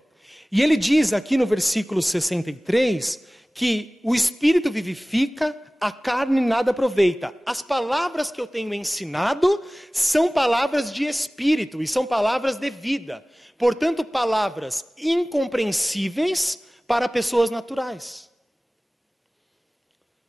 E ele diz aqui no versículo 63 que o espírito vivifica, a carne nada aproveita. As palavras que eu tenho ensinado são palavras de espírito e são palavras de vida. portanto, palavras incompreensíveis para pessoas naturais.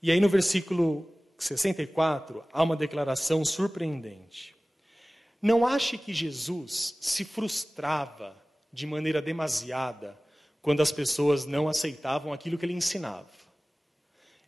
E aí no versículo 64 há uma declaração surpreendente. Não ache que Jesus se frustrava de maneira demasiada quando as pessoas não aceitavam aquilo que ele ensinava.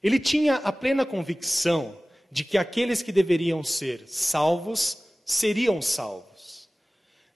Ele tinha a plena convicção de que aqueles que deveriam ser salvos seriam salvos.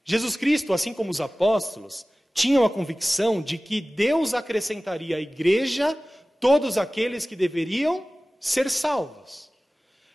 Jesus Cristo, assim como os apóstolos, tinham a convicção de que Deus acrescentaria à igreja todos aqueles que deveriam ser salvos.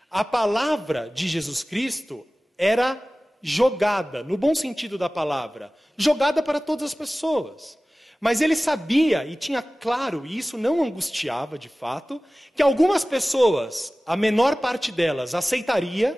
A palavra de Jesus Cristo era jogada, no bom sentido da palavra, jogada para todas as pessoas. Mas ele sabia e tinha claro, e isso não angustiava de fato, que algumas pessoas, a menor parte delas, aceitaria,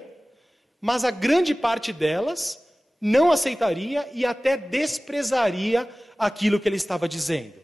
mas a grande parte delas não aceitaria e até desprezaria aquilo que ele estava dizendo.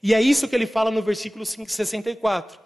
E é isso que ele fala no versículo 64.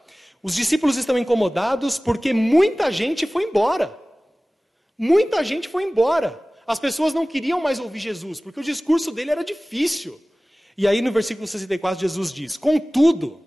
Os discípulos estão incomodados porque muita gente foi embora. Muita gente foi embora. As pessoas não queriam mais ouvir Jesus, porque o discurso dele era difícil. E aí no versículo 64 Jesus diz: Contudo,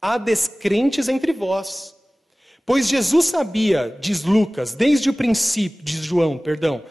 há descrentes entre vós. Pois Jesus sabia, diz Lucas, desde o princípio, diz João, perdão,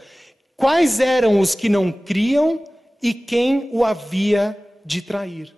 quais eram os que não criam e quem o havia de trair.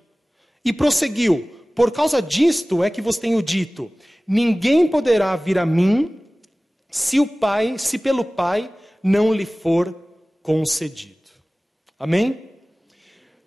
E prosseguiu: Por causa disto é que vos tenho dito: ninguém poderá vir a mim se o Pai, se pelo Pai não lhe for concedido. Amém?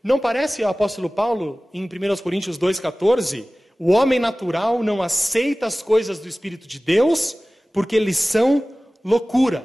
Não parece o apóstolo Paulo, em 1 Coríntios 2,14, o homem natural não aceita as coisas do Espírito de Deus, porque eles são loucura.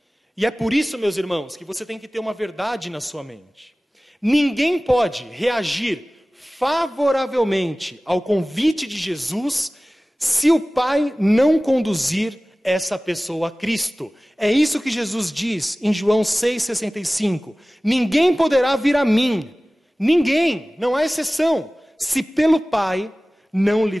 E é por isso, meus irmãos, que você tem que ter uma verdade na sua mente. Ninguém pode reagir favoravelmente ao convite de Jesus se o Pai não conduzir essa pessoa a Cristo. É isso que Jesus diz em João 6,65: Ninguém poderá vir a mim Ninguém, não há exceção, se pelo Pai não lhe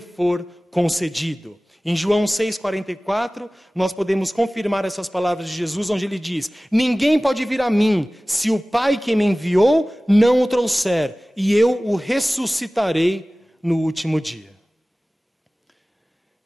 for concedido. Em João 6,44, nós podemos confirmar essas palavras de Jesus, onde ele diz: Ninguém pode vir a mim se o Pai que me enviou não o trouxer, e eu o ressuscitarei no último dia.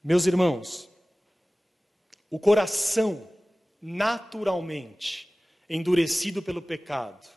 Meus irmãos, o coração naturalmente endurecido pelo pecado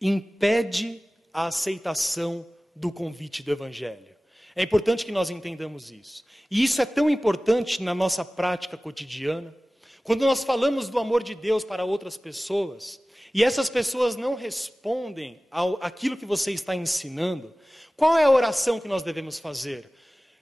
impede a aceitação do convite do Evangelho. É importante que nós entendamos isso. E isso é tão importante na nossa prática cotidiana. Quando nós falamos do amor de Deus para outras pessoas, e essas pessoas não respondem ao aquilo que você está ensinando, qual é a oração que nós devemos fazer?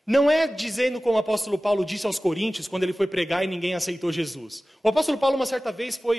Não é dizendo como o apóstolo Paulo disse aos Coríntios, quando ele foi pregar e ninguém aceitou Jesus. O apóstolo Paulo, uma certa vez, foi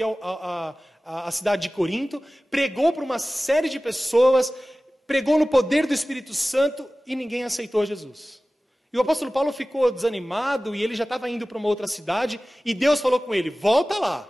à cidade de Corinto, pregou para uma série de pessoas, pregou no poder do Espírito Santo e ninguém aceitou Jesus. E o apóstolo Paulo ficou desanimado e ele já estava indo para uma outra cidade e Deus falou com ele: volta lá.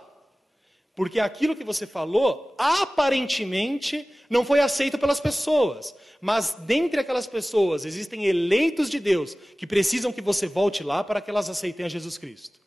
Porque aquilo que você falou, aparentemente, não foi aceito pelas pessoas. Mas dentre aquelas pessoas, existem eleitos de Deus que precisam que você volte lá para que elas aceitem a Jesus Cristo.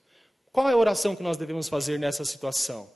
Qual é a oração que nós devemos fazer nessa situação?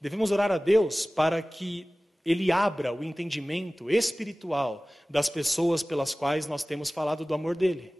Devemos orar a Deus para que Ele abra o entendimento espiritual das pessoas pelas quais nós temos falado do amor dEle.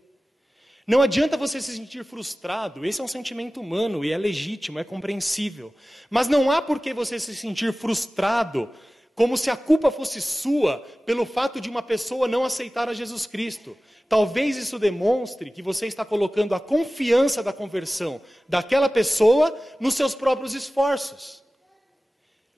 Não adianta você se sentir frustrado, esse é um sentimento humano e é legítimo, é compreensível. Mas não há por que você se sentir frustrado, como se a culpa fosse sua pelo fato de uma pessoa não aceitar a Jesus Cristo. Talvez isso demonstre que você está colocando a confiança da conversão daquela pessoa nos seus próprios esforços.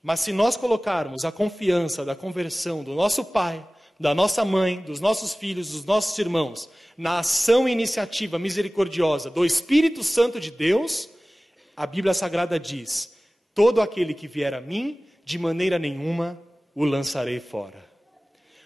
Mas se nós colocarmos a confiança da conversão do nosso Pai, da nossa mãe, dos nossos filhos, dos nossos irmãos, na ação e iniciativa misericordiosa do Espírito Santo de Deus, a Bíblia Sagrada diz: todo aquele que vier a mim, de maneira nenhuma o lançarei fora.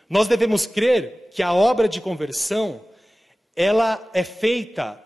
Nós devemos crer que a obra de conversão, ela é feita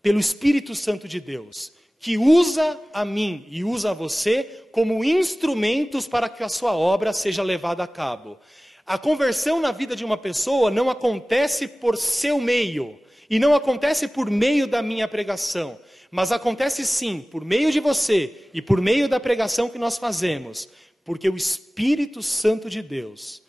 pelo Espírito Santo de Deus, que usa a mim e usa a você como instrumentos para que a sua obra seja levada a cabo. A conversão na vida de uma pessoa não acontece por seu meio, e não acontece por meio da minha pregação, mas acontece sim por meio de você e por meio da pregação que nós fazemos, porque o Espírito Santo de Deus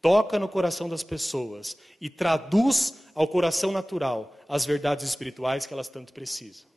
toca no coração das pessoas e traduz ao coração natural as verdades espirituais que elas tanto precisam.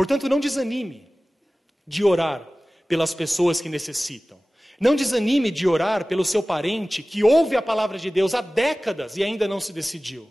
Portanto, não desanime de orar pelas pessoas que necessitam. Não desanime de orar pelo seu parente que ouve a palavra de Deus há décadas e ainda não se decidiu.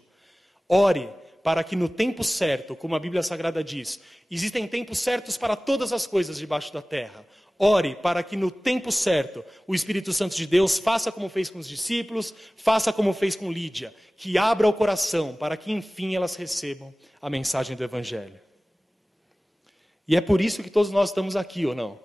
Ore para que no tempo certo, como a Bíblia Sagrada diz, existem tempos certos para todas as coisas debaixo da terra. Ore para que no tempo certo o Espírito Santo de Deus faça como fez com os discípulos, faça como fez com Lídia, que abra o coração para que enfim elas recebam a mensagem do Evangelho. E é por isso que todos nós estamos aqui, ou não?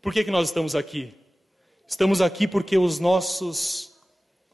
Por que, que nós estamos aqui? Estamos aqui porque os nossos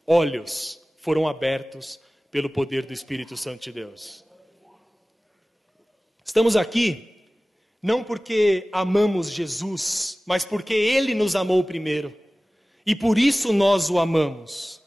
olhos foram abertos pelo poder do Espírito Santo de Deus. Estamos aqui não porque amamos Jesus, mas porque Ele nos amou primeiro. E por isso nós o amamos.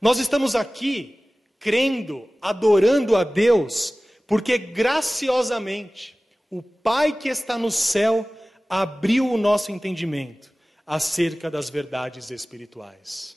Nós estamos aqui crendo, adorando a Deus, porque graciosamente o Pai que está no céu abriu o nosso entendimento acerca das verdades espirituais.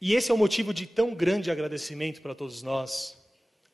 E esse é o motivo de tão grande agradecimento para todos nós.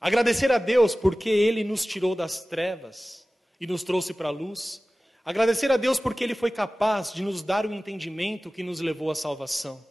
Agradecer a Deus porque Ele nos tirou das trevas e nos trouxe para a luz. Agradecer a Deus porque Ele foi capaz de nos dar o entendimento que nos levou à salvação.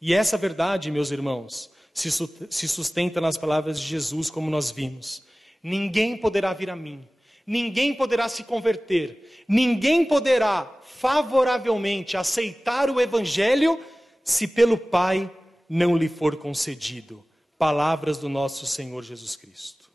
E essa verdade, meus irmãos, se sustenta nas palavras de Jesus, como nós vimos. Ninguém poderá vir a mim, ninguém poderá se converter, ninguém poderá favoravelmente aceitar o Evangelho se pelo Pai não lhe for concedido palavras do nosso Senhor Jesus Cristo.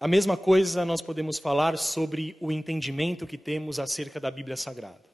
A mesma coisa nós podemos falar sobre o entendimento que temos acerca da Bíblia Sagrada.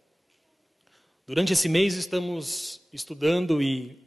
Durante esse mês estamos estudando e,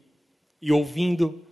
e ouvindo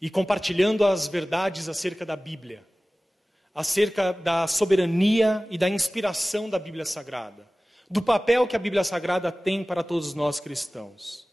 e compartilhando as verdades acerca da Bíblia, acerca da soberania e da inspiração da Bíblia Sagrada, do papel que a Bíblia Sagrada tem para todos nós cristãos.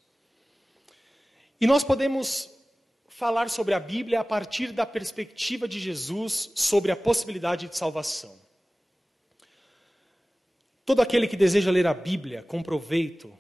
E nós podemos falar sobre a Bíblia a partir da perspectiva de Jesus sobre a possibilidade de salvação. Todo aquele que deseja ler a Bíblia com proveito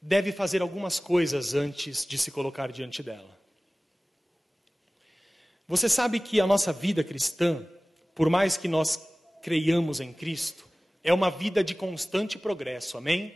deve fazer algumas coisas antes de se colocar diante dela. Você sabe que a nossa vida cristã, por mais que nós creiamos em Cristo, é uma vida de constante progresso, amém?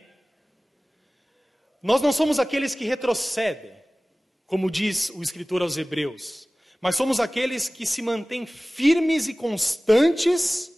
Nós não somos aqueles que retrocedem, como diz o escritor aos Hebreus, mas somos aqueles que se mantêm firmes e constantes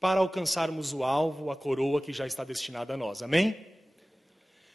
para alcançarmos o alvo, a coroa que já está destinada a nós. Amém?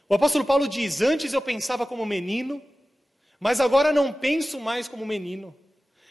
O apóstolo Paulo diz: Antes eu pensava como menino, mas agora não penso mais como menino,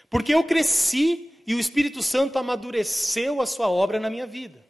porque eu cresci e o Espírito Santo amadureceu a sua obra na minha vida.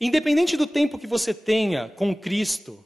Independente do tempo que você tenha com Cristo,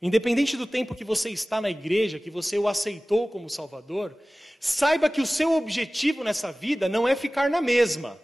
Independente do tempo que você está na igreja, que você o aceitou como Salvador, saiba que o seu objetivo nessa vida não é ficar na mesma.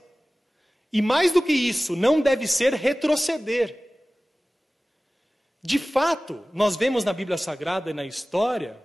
E mais do que isso, não deve ser retroceder. De fato, nós vemos na Bíblia Sagrada e na história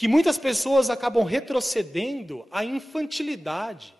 que muitas pessoas acabam retrocedendo à infantilidade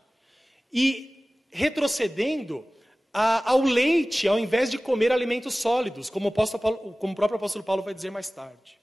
e retrocedendo a, ao leite, ao invés de comer alimentos sólidos, como o, Paulo, como o próprio apóstolo Paulo vai dizer mais tarde.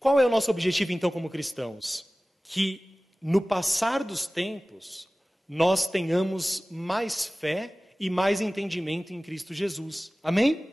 Qual é o nosso objetivo então como cristãos? Que no passar dos tempos nós tenhamos mais fé e mais entendimento em Cristo Jesus. Amém?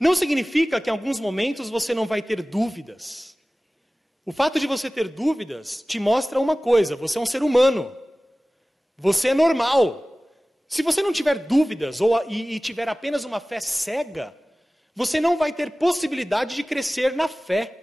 Não significa que em alguns momentos você não vai ter dúvidas. O fato de você ter dúvidas te mostra uma coisa: você é um ser humano. Você é normal. Se você não tiver dúvidas ou, e, e tiver apenas uma fé cega, você não vai ter possibilidade de crescer na fé.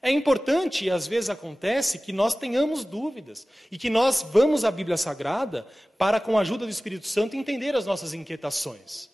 É importante, e às vezes acontece, que nós tenhamos dúvidas e que nós vamos à Bíblia Sagrada para, com a ajuda do Espírito Santo, entender as nossas inquietações.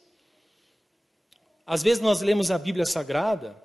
Às vezes nós lemos a Bíblia Sagrada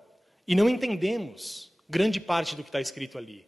e não entendemos grande parte do que está escrito ali.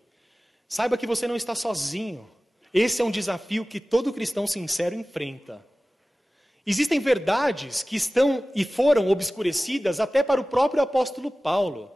Saiba que você não está sozinho. Esse é um desafio que todo cristão sincero enfrenta. Existem verdades que estão e foram obscurecidas até para o próprio apóstolo Paulo.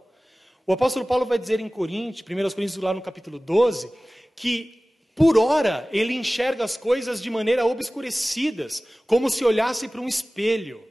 O apóstolo Paulo vai dizer em Coríntios, 1 Coríntios lá no capítulo 12, que por hora ele enxerga as coisas de maneira obscurecidas, como se olhasse para um espelho.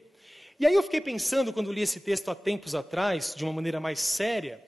E aí eu fiquei pensando, quando li esse texto há tempos atrás, de uma maneira mais séria,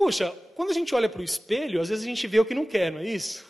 puxa, quando a gente olha para o espelho, às vezes a gente vê o que não quer, não é isso?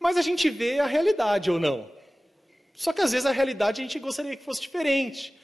Mas a gente vê a realidade ou não. Só que às vezes a realidade a gente gostaria que fosse diferente.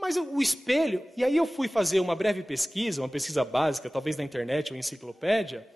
Mas o espelho, e aí eu fui fazer uma breve pesquisa, uma pesquisa básica, talvez na internet ou enciclopédia,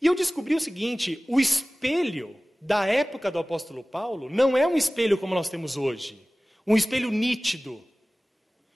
e eu descobri o seguinte: o espelho da época do apóstolo Paulo não é um espelho como nós temos hoje, um espelho nítido,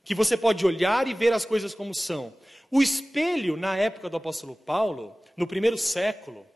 que você pode olhar e ver as coisas como são. O espelho na época do apóstolo Paulo, no primeiro século,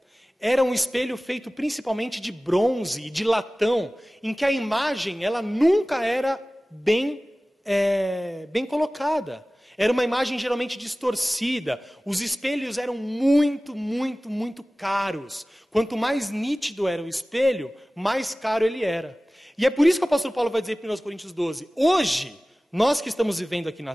era um espelho feito principalmente de bronze e de latão, em que a imagem ela nunca era bem é, bem colocada. Era uma imagem geralmente distorcida. Os espelhos eram muito, muito, muito caros. Quanto mais nítido era o espelho, mais caro ele era. E é por isso que o apóstolo Paulo vai dizer em 1 Coríntios 12: hoje, nós que estamos vivendo aqui na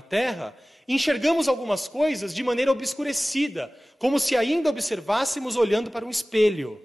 terra, enxergamos algumas coisas de maneira obscurecida, como se ainda observássemos olhando para um espelho.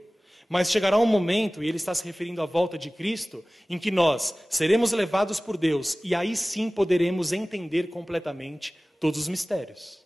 Mas chegará um momento, e ele está se referindo à volta de Cristo, em que nós seremos levados por Deus e aí sim poderemos entender completamente todos os mistérios.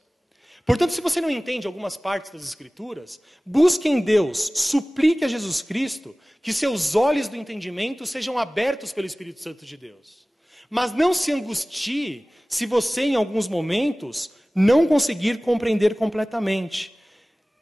Portanto, se você não entende algumas partes das Escrituras, busque em Deus, suplique a Jesus Cristo que seus olhos do entendimento sejam abertos pelo Espírito Santo de Deus. Mas não se angustie se você, em alguns momentos, não conseguir compreender completamente.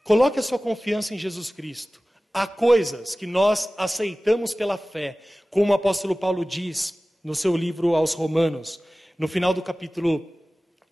Coloque a sua confiança em Jesus Cristo. Há coisas que nós aceitamos pela fé, como o apóstolo Paulo diz no seu livro aos Romanos, no final do capítulo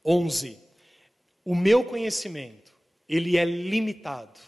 11. O meu conhecimento, ele é limitado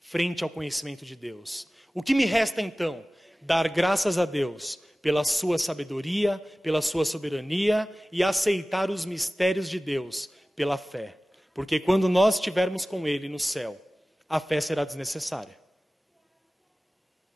frente ao conhecimento de Deus. O que me resta então? Dar graças a Deus pela sua sabedoria, pela sua soberania e aceitar os mistérios de Deus pela fé. Porque quando nós estivermos com ele no céu, a fé será desnecessária.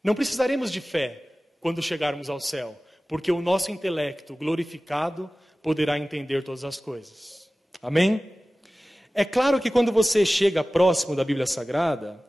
Não precisaremos de fé quando chegarmos ao céu, porque o nosso intelecto glorificado poderá entender todas as coisas. Amém? É claro que quando você chega próximo da Bíblia Sagrada,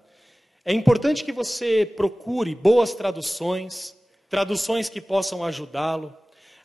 é importante que você procure boas traduções, traduções que possam ajudá-lo.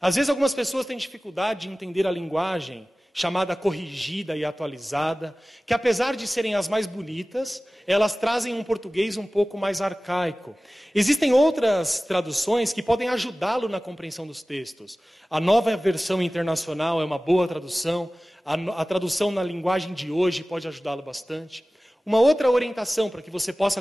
Às vezes, algumas pessoas têm dificuldade de entender a linguagem chamada corrigida e atualizada, que apesar de serem as mais bonitas, elas trazem um português um pouco mais arcaico. Existem outras traduções que podem ajudá-lo na compreensão dos textos. A nova versão internacional é uma boa tradução, a, a tradução na linguagem de hoje pode ajudá-lo bastante. Uma outra orientação para que você possa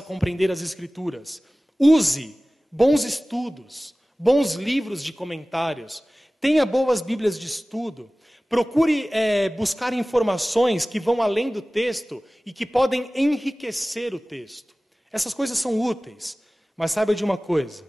compreender as Escrituras: use bons estudos, bons livros de comentários, tenha boas Bíblias de estudo. Procure é, buscar informações que vão além do texto e que podem enriquecer o texto. Essas coisas são úteis, mas saiba de uma coisa: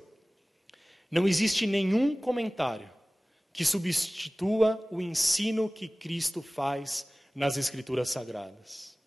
não existe nenhum comentário que substitua o ensino que Cristo faz nas Escrituras Sagradas.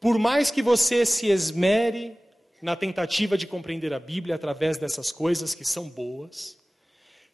Por mais que você se esmere na tentativa de compreender a Bíblia através dessas coisas que são boas,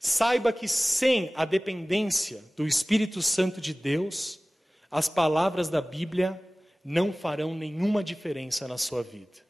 Saiba que sem a dependência do Espírito Santo de Deus, as palavras da Bíblia não farão nenhuma diferença na sua vida.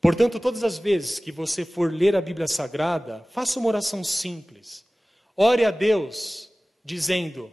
Portanto, todas as vezes que você for ler a Bíblia Sagrada, faça uma oração simples. Ore a Deus, dizendo: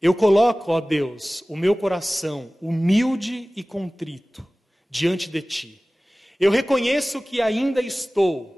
Eu coloco, ó Deus, o meu coração humilde e contrito diante de ti. Eu reconheço que ainda estou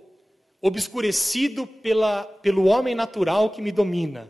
obscurecido pela, pelo homem natural que me domina.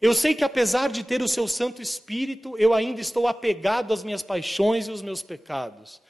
Eu sei que apesar de ter o seu Santo Espírito, eu ainda estou apegado às minhas paixões e aos meus pecados.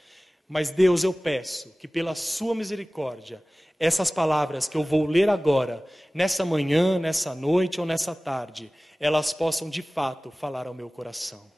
Mas Deus, eu peço que pela sua misericórdia, essas palavras que eu vou ler agora, nessa manhã, nessa noite ou nessa tarde, elas possam de fato falar ao meu coração.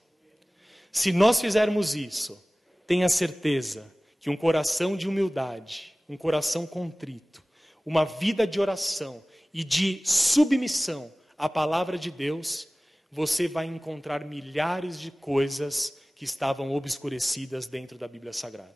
Se nós fizermos isso, tenha certeza que um coração de humildade, um coração contrito, uma vida de oração e de submissão à palavra de Deus, você vai encontrar milhares de coisas que estavam obscurecidas dentro da Bíblia Sagrada.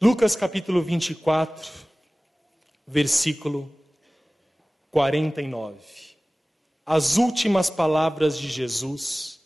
Lucas capítulo 24, versículo 49. As últimas palavras de Jesus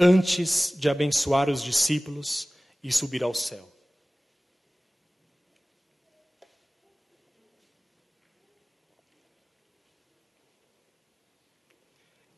antes de abençoar os discípulos e subir ao céu.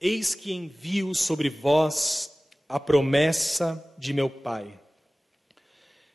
Eis que envio sobre vós a promessa de meu Pai.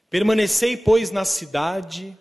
Permanecei, pois, na cidade,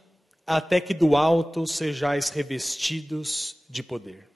até que do alto sejais revestidos de poder.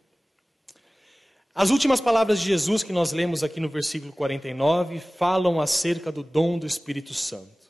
As últimas palavras de Jesus que nós lemos aqui no versículo 49 falam acerca do dom do Espírito Santo.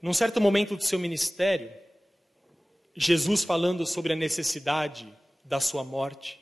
Num certo momento do seu ministério, Jesus falando sobre a necessidade da sua morte,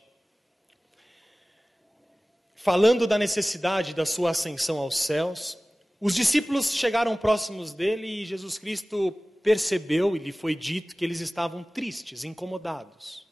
falando da necessidade da sua ascensão aos céus, os discípulos chegaram próximos dele e Jesus Cristo percebeu e lhe foi dito que eles estavam tristes, incomodados.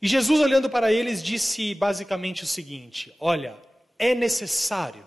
E Jesus, olhando para eles, disse basicamente o seguinte: Olha, é necessário,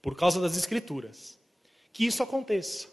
por causa das Escrituras, que isso aconteça.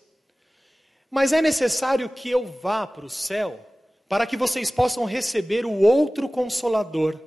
Mas é necessário que eu vá para o céu para que vocês possam receber o outro consolador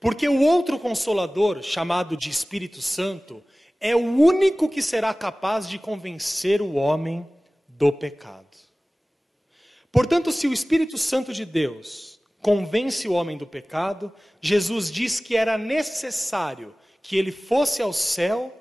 porque o outro consolador, chamado de Espírito Santo, é o único que será capaz de convencer o homem do pecado. Portanto, se o Espírito Santo de Deus convence o homem do pecado, Jesus diz que era necessário que ele fosse ao céu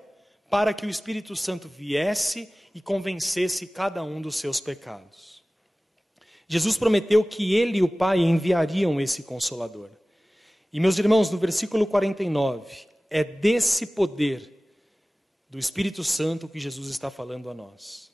para que o Espírito Santo viesse e convencesse cada um dos seus pecados. Jesus prometeu que ele e o Pai enviariam esse consolador. E meus irmãos, no versículo 49, é desse poder do Espírito Santo que Jesus está falando a nós.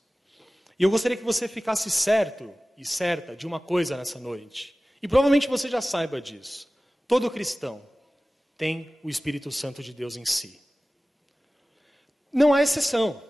E eu gostaria que você ficasse certo e certa de uma coisa nessa noite. E provavelmente você já saiba disso. Todo cristão tem o Espírito Santo de Deus em si. Não há exceção.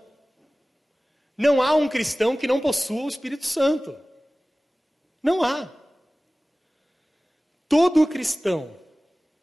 Não há um cristão que não possua o Espírito Santo. Não há. Todo cristão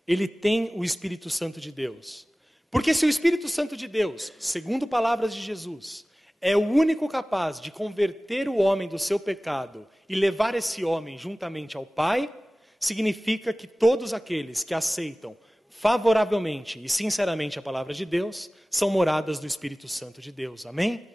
ele tem o Espírito Santo de Deus. Porque se o Espírito Santo de Deus, segundo palavras de Jesus, é o único capaz de converter o homem do seu pecado e levar esse homem juntamente ao Pai, significa que todos aqueles que aceitam favoravelmente e sinceramente a palavra de Deus são moradas do Espírito Santo de Deus. Amém?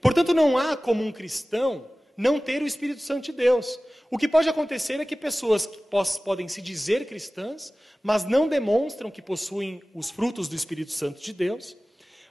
Portanto, não há como um cristão não ter o Espírito Santo de Deus. O que pode acontecer é que pessoas que podem se dizer cristãs, mas não demonstram que possuem os frutos do Espírito Santo de Deus.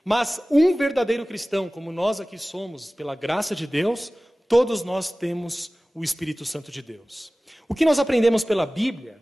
Mas um verdadeiro cristão, como nós aqui somos, pela graça de Deus, todos nós temos o Espírito Santo de Deus. O que nós aprendemos pela Bíblia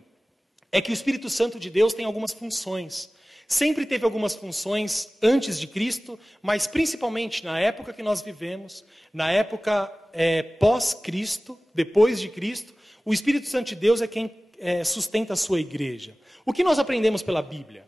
é que o Espírito Santo de Deus tem algumas funções. Sempre teve algumas funções antes de Cristo, mas principalmente na época que nós vivemos, na época é, pós-Cristo, depois de Cristo, o Espírito Santo de Deus é quem é, sustenta a sua igreja. O que nós aprendemos pela Bíblia?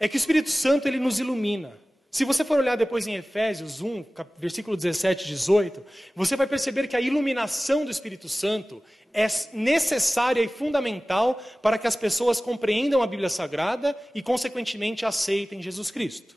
É que o Espírito Santo ele nos ilumina. Se você for olhar depois em Efésios 1, versículo 17 e 18, você vai perceber que a iluminação do Espírito Santo é necessária e fundamental para que as pessoas compreendam a Bíblia Sagrada e, consequentemente, aceitem Jesus Cristo.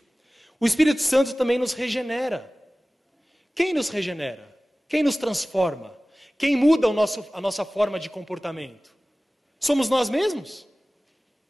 O Espírito Santo também nos regenera. Quem nos regenera? Quem nos transforma? Quem muda nosso, a nossa forma de comportamento? Somos nós mesmos?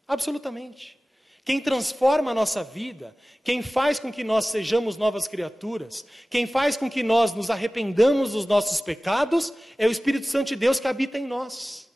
Absolutamente. Quem transforma a nossa vida, quem faz com que nós sejamos novas criaturas, quem faz com que nós nos arrependamos dos nossos pecados, é o Espírito Santo de Deus que habita em nós.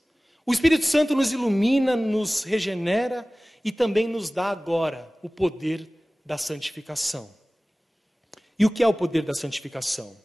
O Espírito Santo nos ilumina, nos regenera e também nos dá agora o poder da santificação. E o que é o poder da santificação?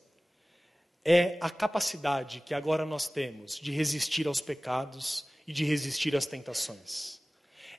É a capacidade que agora nós temos de resistir aos pecados e de resistir às tentações.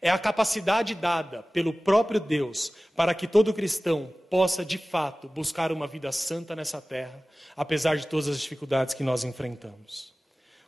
É a capacidade dada pelo próprio Deus para que todo cristão possa, de fato, buscar uma vida santa nessa terra, apesar de todas as dificuldades que nós enfrentamos.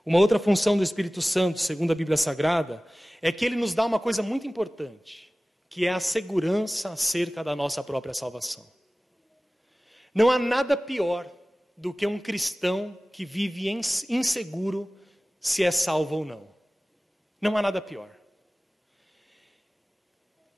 Uma outra função do Espírito Santo, segundo a Bíblia Sagrada, é que ele nos dá uma coisa muito importante, que é a segurança acerca da nossa própria salvação. Não há nada pior do que um cristão que vive inseguro se é salvo ou não. Não há nada pior.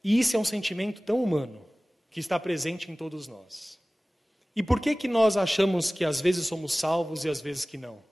E isso é um sentimento tão humano que está presente em todos nós. E por que que nós achamos que às vezes somos salvos e às vezes que não?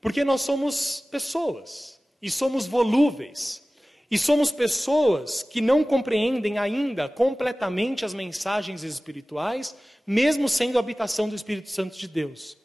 Porque nós somos pessoas e somos volúveis. E somos pessoas que não compreendem ainda completamente as mensagens espirituais, mesmo sendo a habitação do Espírito Santo de Deus.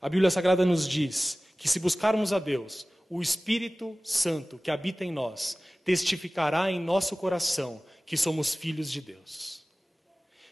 A Bíblia Sagrada nos diz que se buscarmos a Deus, o Espírito Santo que habita em nós testificará em nosso coração que somos filhos de Deus.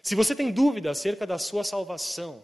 Se você tem dúvida acerca da sua salvação,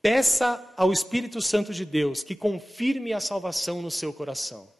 peça ao Espírito Santo de Deus que confirme a salvação no seu coração.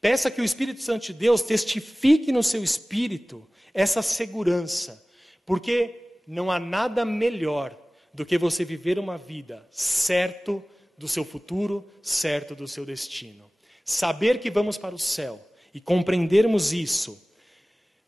Peça que o Espírito Santo de Deus testifique no seu espírito essa segurança, porque não há nada melhor do que você viver uma vida certo do seu futuro, certo do seu destino. Saber que vamos para o céu e compreendermos isso,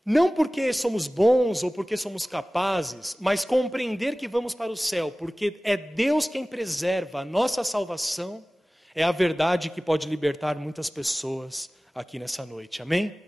não porque somos bons ou porque somos capazes, mas compreender que vamos para o céu, porque é Deus quem preserva a nossa salvação, é a verdade que pode libertar muitas pessoas aqui nessa noite. Amém?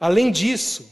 Além disso,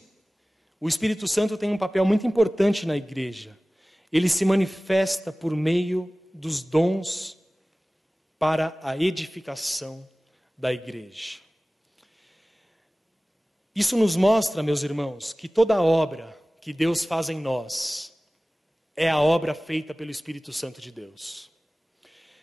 o Espírito Santo tem um papel muito importante na igreja. Ele se manifesta por meio dos dons para a edificação da igreja. Isso nos mostra, meus irmãos, que toda obra que Deus faz em nós é a obra feita pelo Espírito Santo de Deus.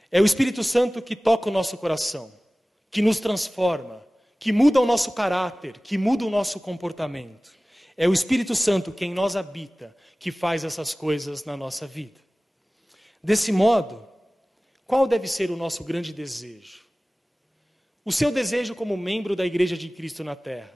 É o Espírito Santo que toca o nosso coração, que nos transforma, que muda o nosso caráter, que muda o nosso comportamento. É o Espírito Santo que em nós habita, que faz essas coisas na nossa vida. Desse modo, qual deve ser o nosso grande desejo? O seu desejo como membro da Igreja de Cristo na Terra.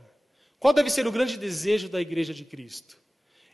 Qual deve ser o grande desejo da Igreja de Cristo?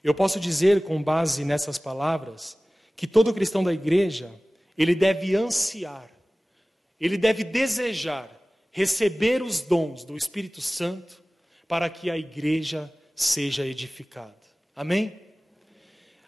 Eu posso dizer, com base nessas palavras, que todo cristão da Igreja, ele deve ansiar, ele deve desejar receber os dons do Espírito Santo para que a Igreja seja edificada. Amém?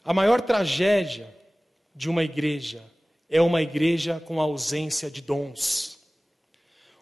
A maior tragédia de uma igreja é uma igreja com ausência de dons.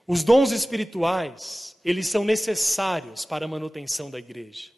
Os dons espirituais, eles são necessários para a manutenção da igreja.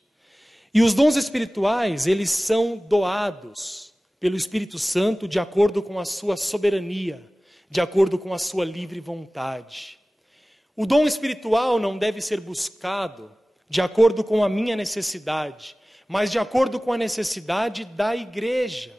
E os dons espirituais, eles são doados pelo Espírito Santo de acordo com a sua soberania, de acordo com a sua livre vontade. O dom espiritual não deve ser buscado de acordo com a minha necessidade, mas de acordo com a necessidade da igreja.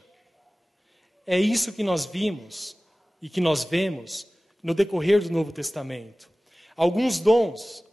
É isso que nós vimos e que nós vemos no decorrer do Novo Testamento. Alguns dons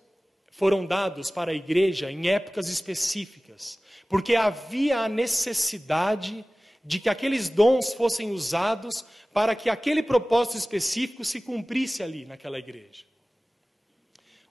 foram dados para a igreja em épocas específicas, porque havia a necessidade de que aqueles dons fossem usados para que aquele propósito específico se cumprisse ali naquela igreja.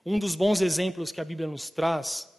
Um dos bons exemplos que a Bíblia nos traz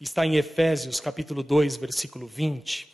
está em Efésios capítulo 2, versículo 20.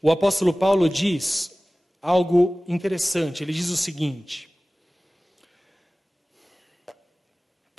O apóstolo Paulo diz: algo interessante. Ele diz o seguinte: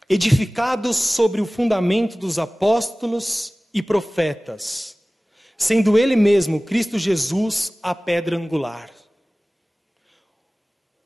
Edificados sobre o fundamento dos apóstolos e profetas, sendo Ele mesmo, Cristo Jesus, a pedra angular.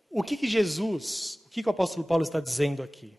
O que, que Jesus, o que, que o apóstolo Paulo está dizendo aqui?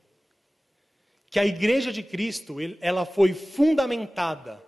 Que a igreja de Cristo, ela foi fundamentada,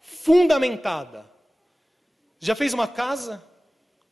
fundamentada. Já fez uma casa?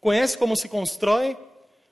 Conhece como se constrói?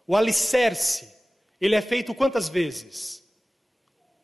O alicerce, ele é feito quantas vezes?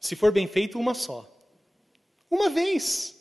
Se for bem feito, uma só. Uma vez.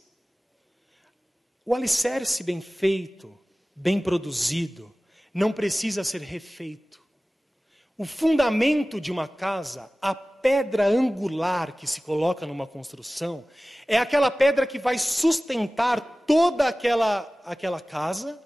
O alicerce bem feito, bem produzido, não precisa ser refeito. O fundamento de uma casa, a pedra angular que se coloca numa construção, é aquela pedra que vai sustentar toda aquela, aquela casa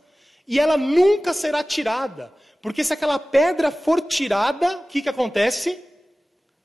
e ela nunca será tirada. Porque se aquela pedra for tirada, o que, que acontece?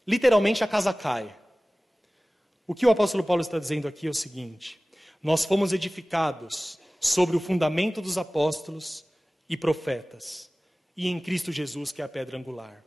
Literalmente a casa cai. O que o apóstolo Paulo está dizendo aqui é o seguinte: nós fomos edificados sobre o fundamento dos apóstolos e profetas, e em Cristo Jesus, que é a pedra angular.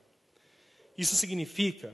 Isso significa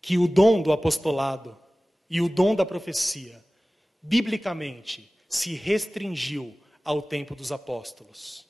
que o dom do apostolado e o dom da profecia, biblicamente, se restringiu ao tempo dos apóstolos.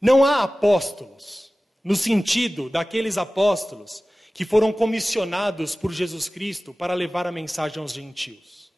Não há apóstolos, no sentido daqueles apóstolos que foram comissionados por Jesus Cristo para levar a mensagem aos gentios.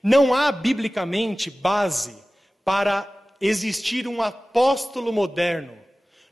Não há biblicamente base para existir um apóstolo moderno,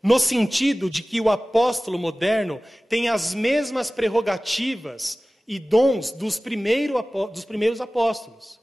no sentido de que o apóstolo moderno tem as mesmas prerrogativas e dons dos, primeiro, dos primeiros apóstolos.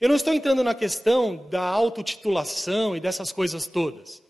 Eu não estou entrando na questão da autotitulação e dessas coisas todas.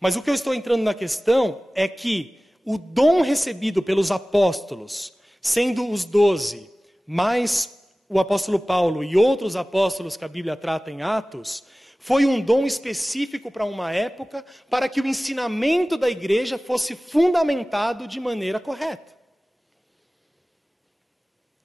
Mas o que eu estou entrando na questão é que o dom recebido pelos apóstolos sendo os doze, mais o apóstolo Paulo e outros apóstolos que a Bíblia trata em Atos, foi um dom específico para uma época, para que o ensinamento da igreja fosse fundamentado de maneira correta.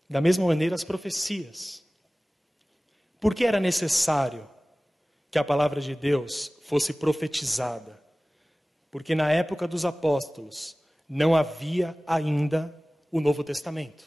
Da mesma maneira, as profecias. Por que era necessário que a palavra de Deus fosse profetizada? Porque na época dos apóstolos não havia ainda o Novo Testamento.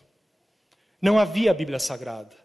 Não havia a Bíblia Sagrada.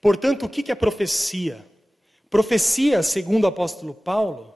Portanto, o que é profecia? Profecia, segundo o apóstolo Paulo,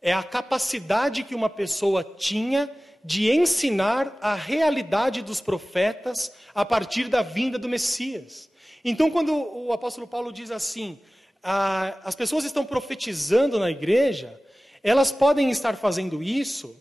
é a capacidade que uma pessoa tinha de ensinar a realidade dos profetas a partir da vinda do Messias. Então, quando o apóstolo Paulo diz assim, ah, as pessoas estão profetizando na igreja, elas podem estar fazendo isso,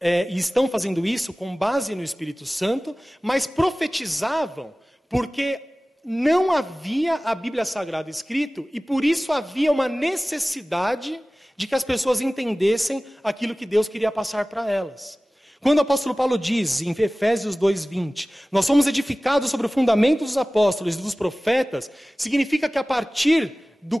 é, e estão fazendo isso com base no Espírito Santo, mas profetizavam porque não havia a Bíblia Sagrada escrito e por isso havia uma necessidade de que as pessoas entendessem aquilo que Deus queria passar para elas. Quando o apóstolo Paulo diz em Efésios 2:20, nós somos edificados sobre o fundamento dos apóstolos e dos profetas, significa que a partir do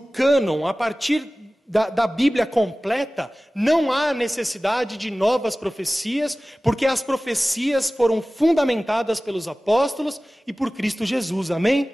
cânon, a partir da, da, Bíblia completa, não há necessidade de novas profecias, porque as profecias foram fundamentadas pelos apóstolos e por Cristo Jesus, amém?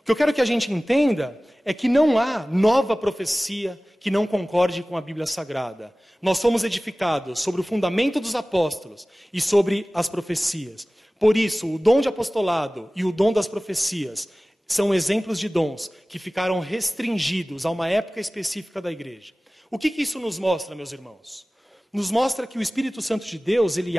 O que eu quero que a gente entenda é que não há nova profecia que não concorde com a Bíblia Sagrada. Nós somos edificados sobre o fundamento dos apóstolos e sobre as profecias. Por isso, o dom de apostolado e o dom das profecias são exemplos de dons que ficaram restringidos a uma época específica da igreja. O que, que isso nos mostra, meus irmãos? Nos mostra que o Espírito Santo de Deus, ele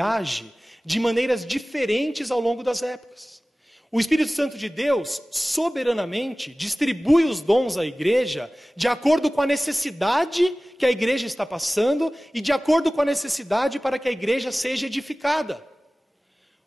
age de maneiras diferentes ao longo das épocas. O Espírito Santo de Deus, soberanamente, distribui os dons à igreja de acordo com a necessidade que a igreja está passando e de acordo com a necessidade para que a igreja seja edificada.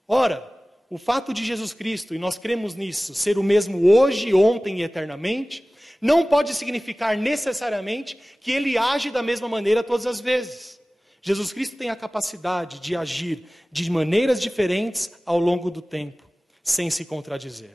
Ora, o fato de Jesus Cristo, e nós cremos nisso, ser o mesmo hoje, ontem e eternamente, não pode significar necessariamente que ele age da mesma maneira todas as vezes. Jesus Cristo tem a capacidade de agir de maneiras diferentes ao longo do tempo, sem se contradizer.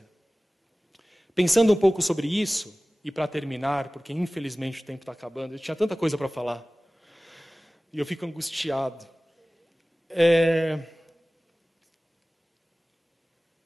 Pensando um pouco sobre isso, e para terminar, porque infelizmente o tempo está acabando, eu tinha tanta coisa para falar, e eu fico angustiado. É...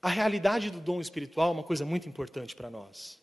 A realidade do dom espiritual é uma coisa muito importante para nós.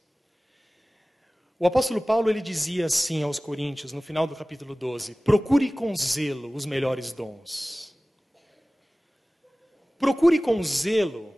O apóstolo Paulo ele dizia assim aos Coríntios, no final do capítulo 12: procure com zelo os melhores dons. Procure com zelo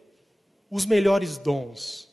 os melhores dons.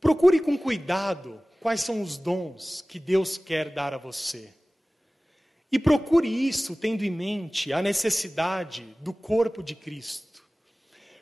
Procure com cuidado quais são os dons que Deus quer dar a você. E procure isso tendo em mente a necessidade do corpo de Cristo.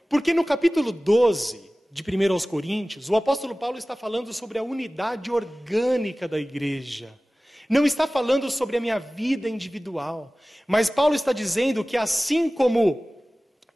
Porque no capítulo 12 de 1 aos Coríntios, o apóstolo Paulo está falando sobre a unidade orgânica da igreja. Não está falando sobre a minha vida individual, mas Paulo está dizendo que assim como,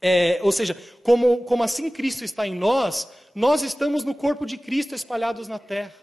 é, ou seja, como, como assim Cristo está em nós, nós estamos no corpo de Cristo espalhados na terra.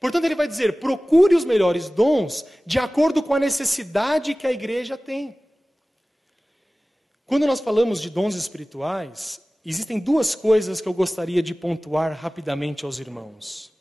Portanto, ele vai dizer: procure os melhores dons de acordo com a necessidade que a igreja tem. Quando nós falamos de dons espirituais, existem duas coisas que eu gostaria de pontuar rapidamente aos irmãos.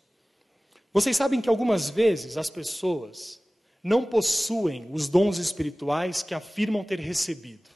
Vocês sabem que algumas vezes as pessoas não possuem os dons espirituais que afirmam ter recebido.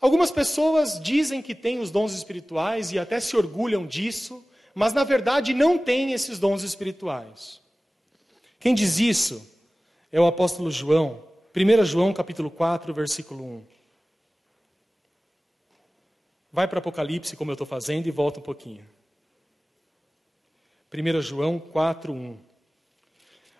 Algumas pessoas dizem que têm os dons espirituais e até se orgulham disso, mas na verdade não têm esses dons espirituais. Quem diz isso é o apóstolo João, 1 João capítulo 4, versículo 1. Vai para Apocalipse, como eu estou fazendo, e volta um pouquinho. 1 João 4, 1.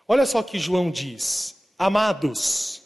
Olha só que João diz: Amados,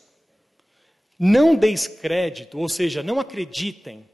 não deis crédito, ou seja, não acreditem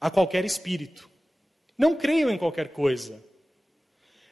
a qualquer espírito. Não creiam em qualquer coisa.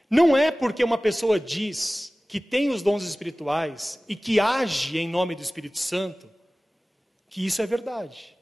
Não é porque uma pessoa diz que tem os dons espirituais e que age em nome do Espírito Santo que isso é verdade.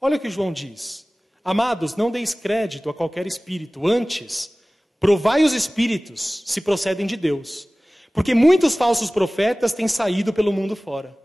Olha o que João diz: Amados, não deis crédito a qualquer espírito, antes, provai os espíritos se procedem de Deus, porque muitos falsos profetas têm saído pelo mundo fora.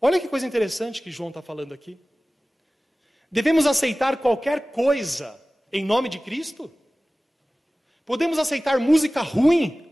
Olha que coisa interessante que João está falando aqui. Devemos aceitar qualquer coisa em nome de Cristo? Podemos aceitar música ruim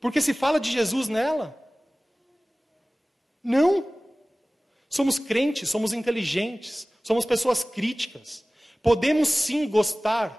porque se fala de Jesus nela? Não. Somos crentes, somos inteligentes, somos pessoas críticas. Podemos sim gostar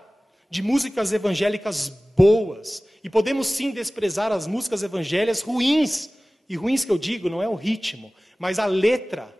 de músicas evangélicas boas e podemos sim desprezar as músicas evangélicas ruins. E ruins que eu digo não é o ritmo, mas a letra,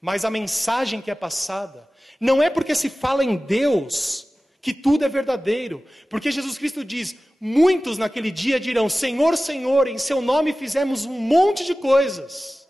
mas a mensagem que é passada. Não é porque se fala em Deus que tudo é verdadeiro, porque Jesus Cristo diz: muitos naquele dia dirão: Senhor, Senhor, em seu nome fizemos um monte de coisas.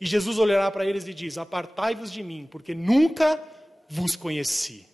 E Jesus olhará para eles e diz: Apartai-vos de mim, porque nunca vos conheci.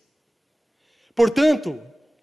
Portanto,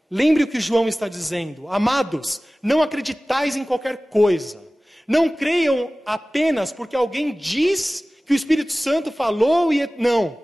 lembre o que João está dizendo: Amados, não acreditais em qualquer coisa. Não creiam apenas porque alguém diz que o Espírito Santo falou e não.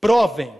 Provem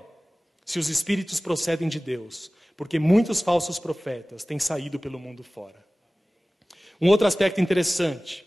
se os espíritos procedem de Deus, porque muitos falsos profetas têm saído pelo mundo fora. Um outro aspecto interessante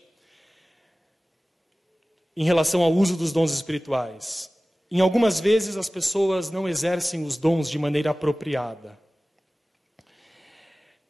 em relação ao uso dos dons espirituais. Em algumas vezes as pessoas não exercem os dons de maneira apropriada.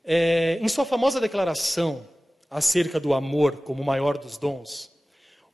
É, em sua famosa declaração acerca do amor como o maior dos dons,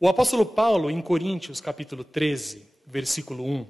o apóstolo Paulo, em Coríntios capítulo 13, versículo 1,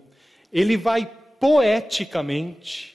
ele vai poeticamente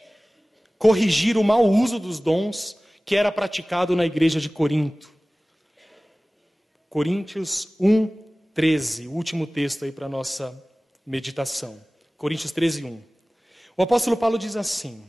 corrigir o mau uso dos dons que era praticado na igreja de Corinto. Coríntios 1, 13, o último texto aí para a nossa meditação. Coríntios 13, 1. O apóstolo Paulo diz assim,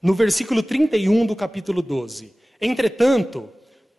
no versículo 31 do capítulo 12: Entretanto,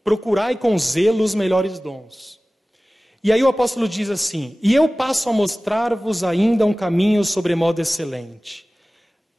procurai com zelo os melhores dons e aí o apóstolo diz assim: E eu passo a mostrar-vos ainda um caminho sobremodo excelente.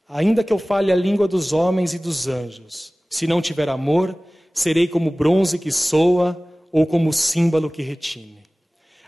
Ainda que eu fale a língua dos homens e dos anjos, se não tiver amor, serei como bronze que soa ou como símbolo que retine.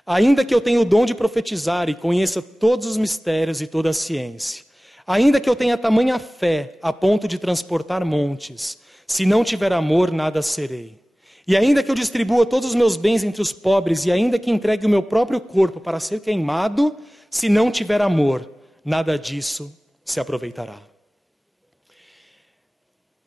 Ainda que eu tenha o dom de profetizar e conheça todos os mistérios e toda a ciência, ainda que eu tenha tamanha fé a ponto de transportar montes, se não tiver amor, nada serei. E ainda que eu distribua todos os meus bens entre os pobres, e ainda que entregue o meu próprio corpo para ser queimado, se não tiver amor, nada disso se aproveitará.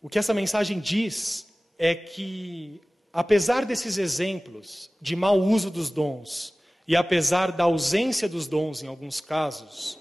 O que essa mensagem diz é que, apesar desses exemplos de mau uso dos dons, e apesar da ausência dos dons em alguns casos,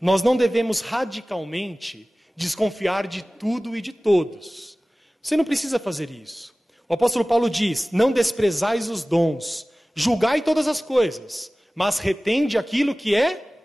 nós não devemos radicalmente desconfiar de tudo e de todos. Você não precisa fazer isso. O apóstolo Paulo diz: Não desprezais os dons, julgai todas as coisas, mas retende aquilo que é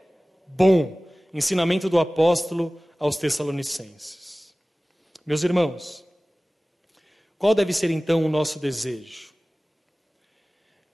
bom. Ensinamento do apóstolo aos Tessalonicenses. Meus irmãos, qual deve ser então o nosso desejo?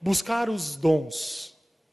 Buscar os dons,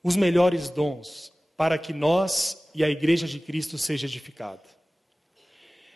os melhores dons, para que nós e a igreja de Cristo seja edificada.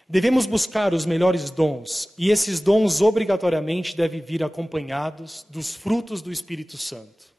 Devemos buscar os melhores dons, e esses dons obrigatoriamente devem vir acompanhados dos frutos do Espírito Santo.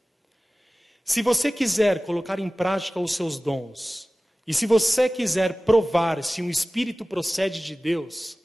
Se você quiser colocar em prática os seus dons, e se você quiser provar se um Espírito procede de Deus,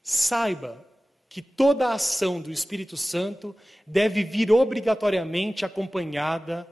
saiba que toda a ação do Espírito Santo deve vir obrigatoriamente acompanhada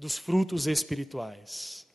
dos frutos espirituais.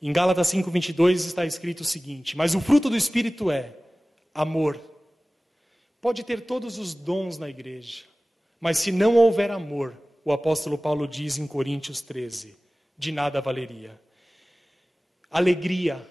Em Gálatas 5:22 está escrito o seguinte: "Mas o fruto do espírito é amor. Pode ter todos os dons na igreja, mas se não houver amor, o apóstolo Paulo diz em Coríntios 13, de nada valeria. Alegria,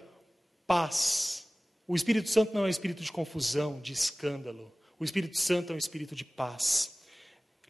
paz. O Espírito Santo não é um espírito de confusão, de escândalo. O Espírito Santo é um espírito de paz.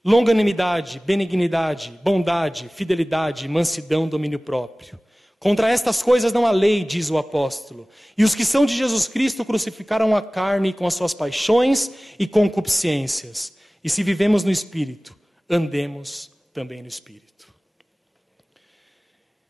Longanimidade, benignidade, bondade, fidelidade, mansidão, domínio próprio. Contra estas coisas não há lei, diz o apóstolo. E os que são de Jesus Cristo crucificaram a carne com as suas paixões e concupiscências. E se vivemos no Espírito, andemos também no Espírito.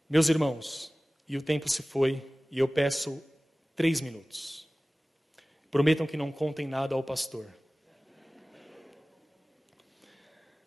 Meus irmãos, e o tempo se foi, e eu peço três minutos. Prometam que não contem nada ao pastor.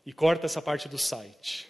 E corta essa parte do site.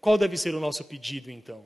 Qual deve ser o nosso pedido então?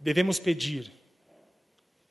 devemos pedir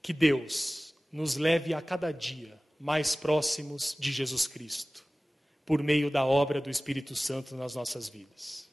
que Deus nos leve a cada dia mais próximos de Jesus Cristo, por meio da obra do Espírito Santo nas nossas vidas.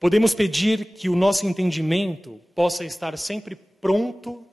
Podemos pedir que o nosso entendimento possa estar sempre pronto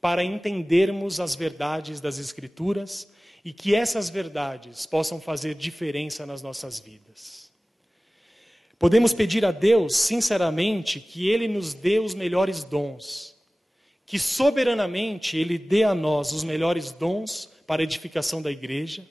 para entendermos as verdades das Escrituras e que essas verdades possam fazer diferença nas nossas vidas. Podemos pedir a Deus, sinceramente, que Ele nos dê os melhores dons, que soberanamente Ele dê a nós os melhores dons para a edificação da igreja,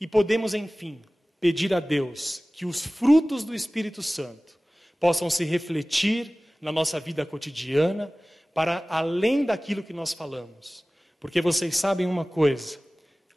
e podemos, enfim, pedir a Deus que os frutos do Espírito Santo possam se refletir na nossa vida cotidiana, para além daquilo que nós falamos. Porque vocês sabem uma coisa: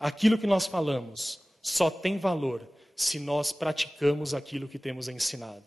aquilo que nós falamos só tem valor se nós praticamos aquilo que temos ensinado.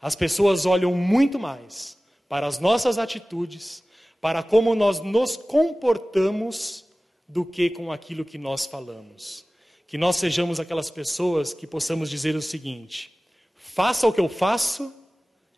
As pessoas olham muito mais para as nossas atitudes, para como nós nos comportamos, do que com aquilo que nós falamos. Que nós sejamos aquelas pessoas que possamos dizer o seguinte: faça o que eu faço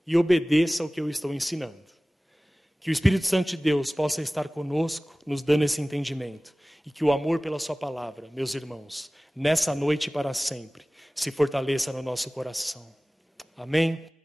e obedeça o que eu estou ensinando. Que o Espírito Santo de Deus possa estar conosco, nos dando esse entendimento. E que o amor pela Sua palavra, meus irmãos, nessa noite e para sempre, se fortaleça no nosso coração. Amém?